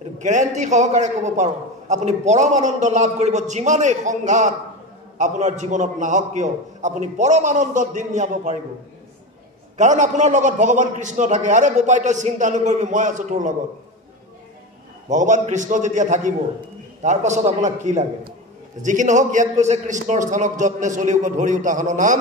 এইটো গেৰেণ্টি সহকাৰে ক'ব পাৰোঁ। আপুনি পৰম আনন্দ লাভ কৰিব যিমানেই সংঘাত আপোনাৰ জীৱনত নাহক কিয় আপুনি পৰম আনন্দত দিন নিয়াব পাৰিব। কাৰণ আপোনাৰ লগত ভগৱান কৃষ্ণ থাকে। আৰে বোপাই তই চিন্তা নকৰিবি মই আছোঁ তোৰ লগত। ভগৱান কৃষ্ণ যেতিয়া থাকিব তাৰ পাছত আপোনাক কি লাগে? যিকি নহওক ইয়াত কৈছে কৃষ্ণৰ স্থানক যত্নে চলিও ধৰি উতাহন নাম।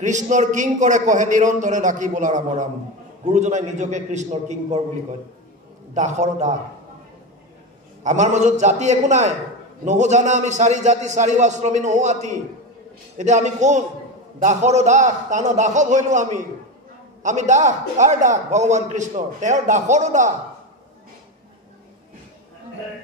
কৃষ্ণৰ কিং কৰে কহে নিৰন্তৰে ৰাখি বোলা ৰাম ৰাম। গুৰুজনাই নিজকে কৃষ্ণৰ কিংকৰ বুলি কয়। দাসৰ দাস। আমাৰ মাজত জাতি একো নাই। নহো জানা আমি চাৰি জাতি চাৰি আশ্ৰমী নহো আতি। এতিয়া আমি কোন? দাসৰো দাস তানো দাসক হৈলো আমি। আমি দাস কাৰ দাস? ভগৱান কৃষ্ণৰ। তেওঁৰ দাসৰো দাস।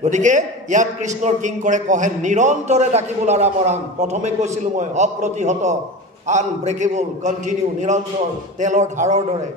গতিকে ইয়াত কৃষ্ণৰ কিং কৰে কহে নিৰন্তৰে ডাকিবোলা ৰাম ৰাম প্ৰথমে কৈছিলোঁ মই অপ্ৰতিহত আনব্ৰেকেবল কণ্টিনিউ নিৰন্তৰ তেলৰ ধাৰৰ দৰে।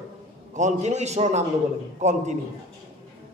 কণ্টিনিউ ঈশ্বৰৰ নাম ল'ব লাগে। কণ্টিনিউ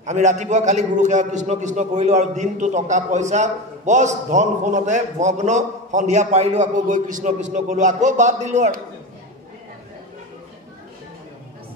আমি ৰাতিপুৱা খালি গুৰু সেৱা কৃষ্ণ কৃষ্ণ কৰিলোঁ আৰু দিনটো টকা পইচা বছ ধন সোণতে মগ্ন সন্ধিয়া পাৰিলোঁ আকৌ গৈ কৃষ্ণ কৃষ্ণ কৰিলোঁ আকৌ বাদ দিলোঁ আৰু।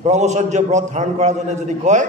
ব্ৰহ্মচৰ্য ব্ৰত ধাৰণ কৰাজনে যদি কয়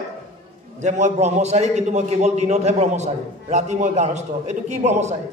যে মই ব্ৰহ্মচাৰী কিন্তু মই কেৱল দিনতহে ব্ৰহ্মচাৰী ৰাতি মই গাৰ্হস্থ এইটো কি ব্ৰহ্মচাৰী?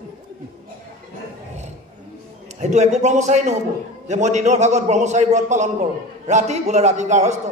সেইটো একো ব্ৰহ্মচাৰী নহ'ব যে মই দিনৰ ভাগত ব্ৰহ্মচাৰী ব্ৰত পালন কৰোঁ ৰাতি বোলে ৰাতি গাৰ্হস্থ।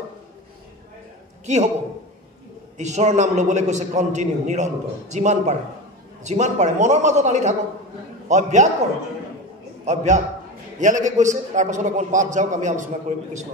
কি হ'ব? ঈশ্বৰৰ নাম ল'বলৈ কৈছে কণ্টিনিউ নিৰন্তৰ যিমান পাৰে যিমান পাৰে মনৰ মাজত আনি থাকক। অভ্যাস কৰক। অভ্যাস। ইয়ালৈকে গৈছে তাৰপাছত অকণমান পাঠ যাওক আমি আলোচনা কৰিম কৃষ্ণ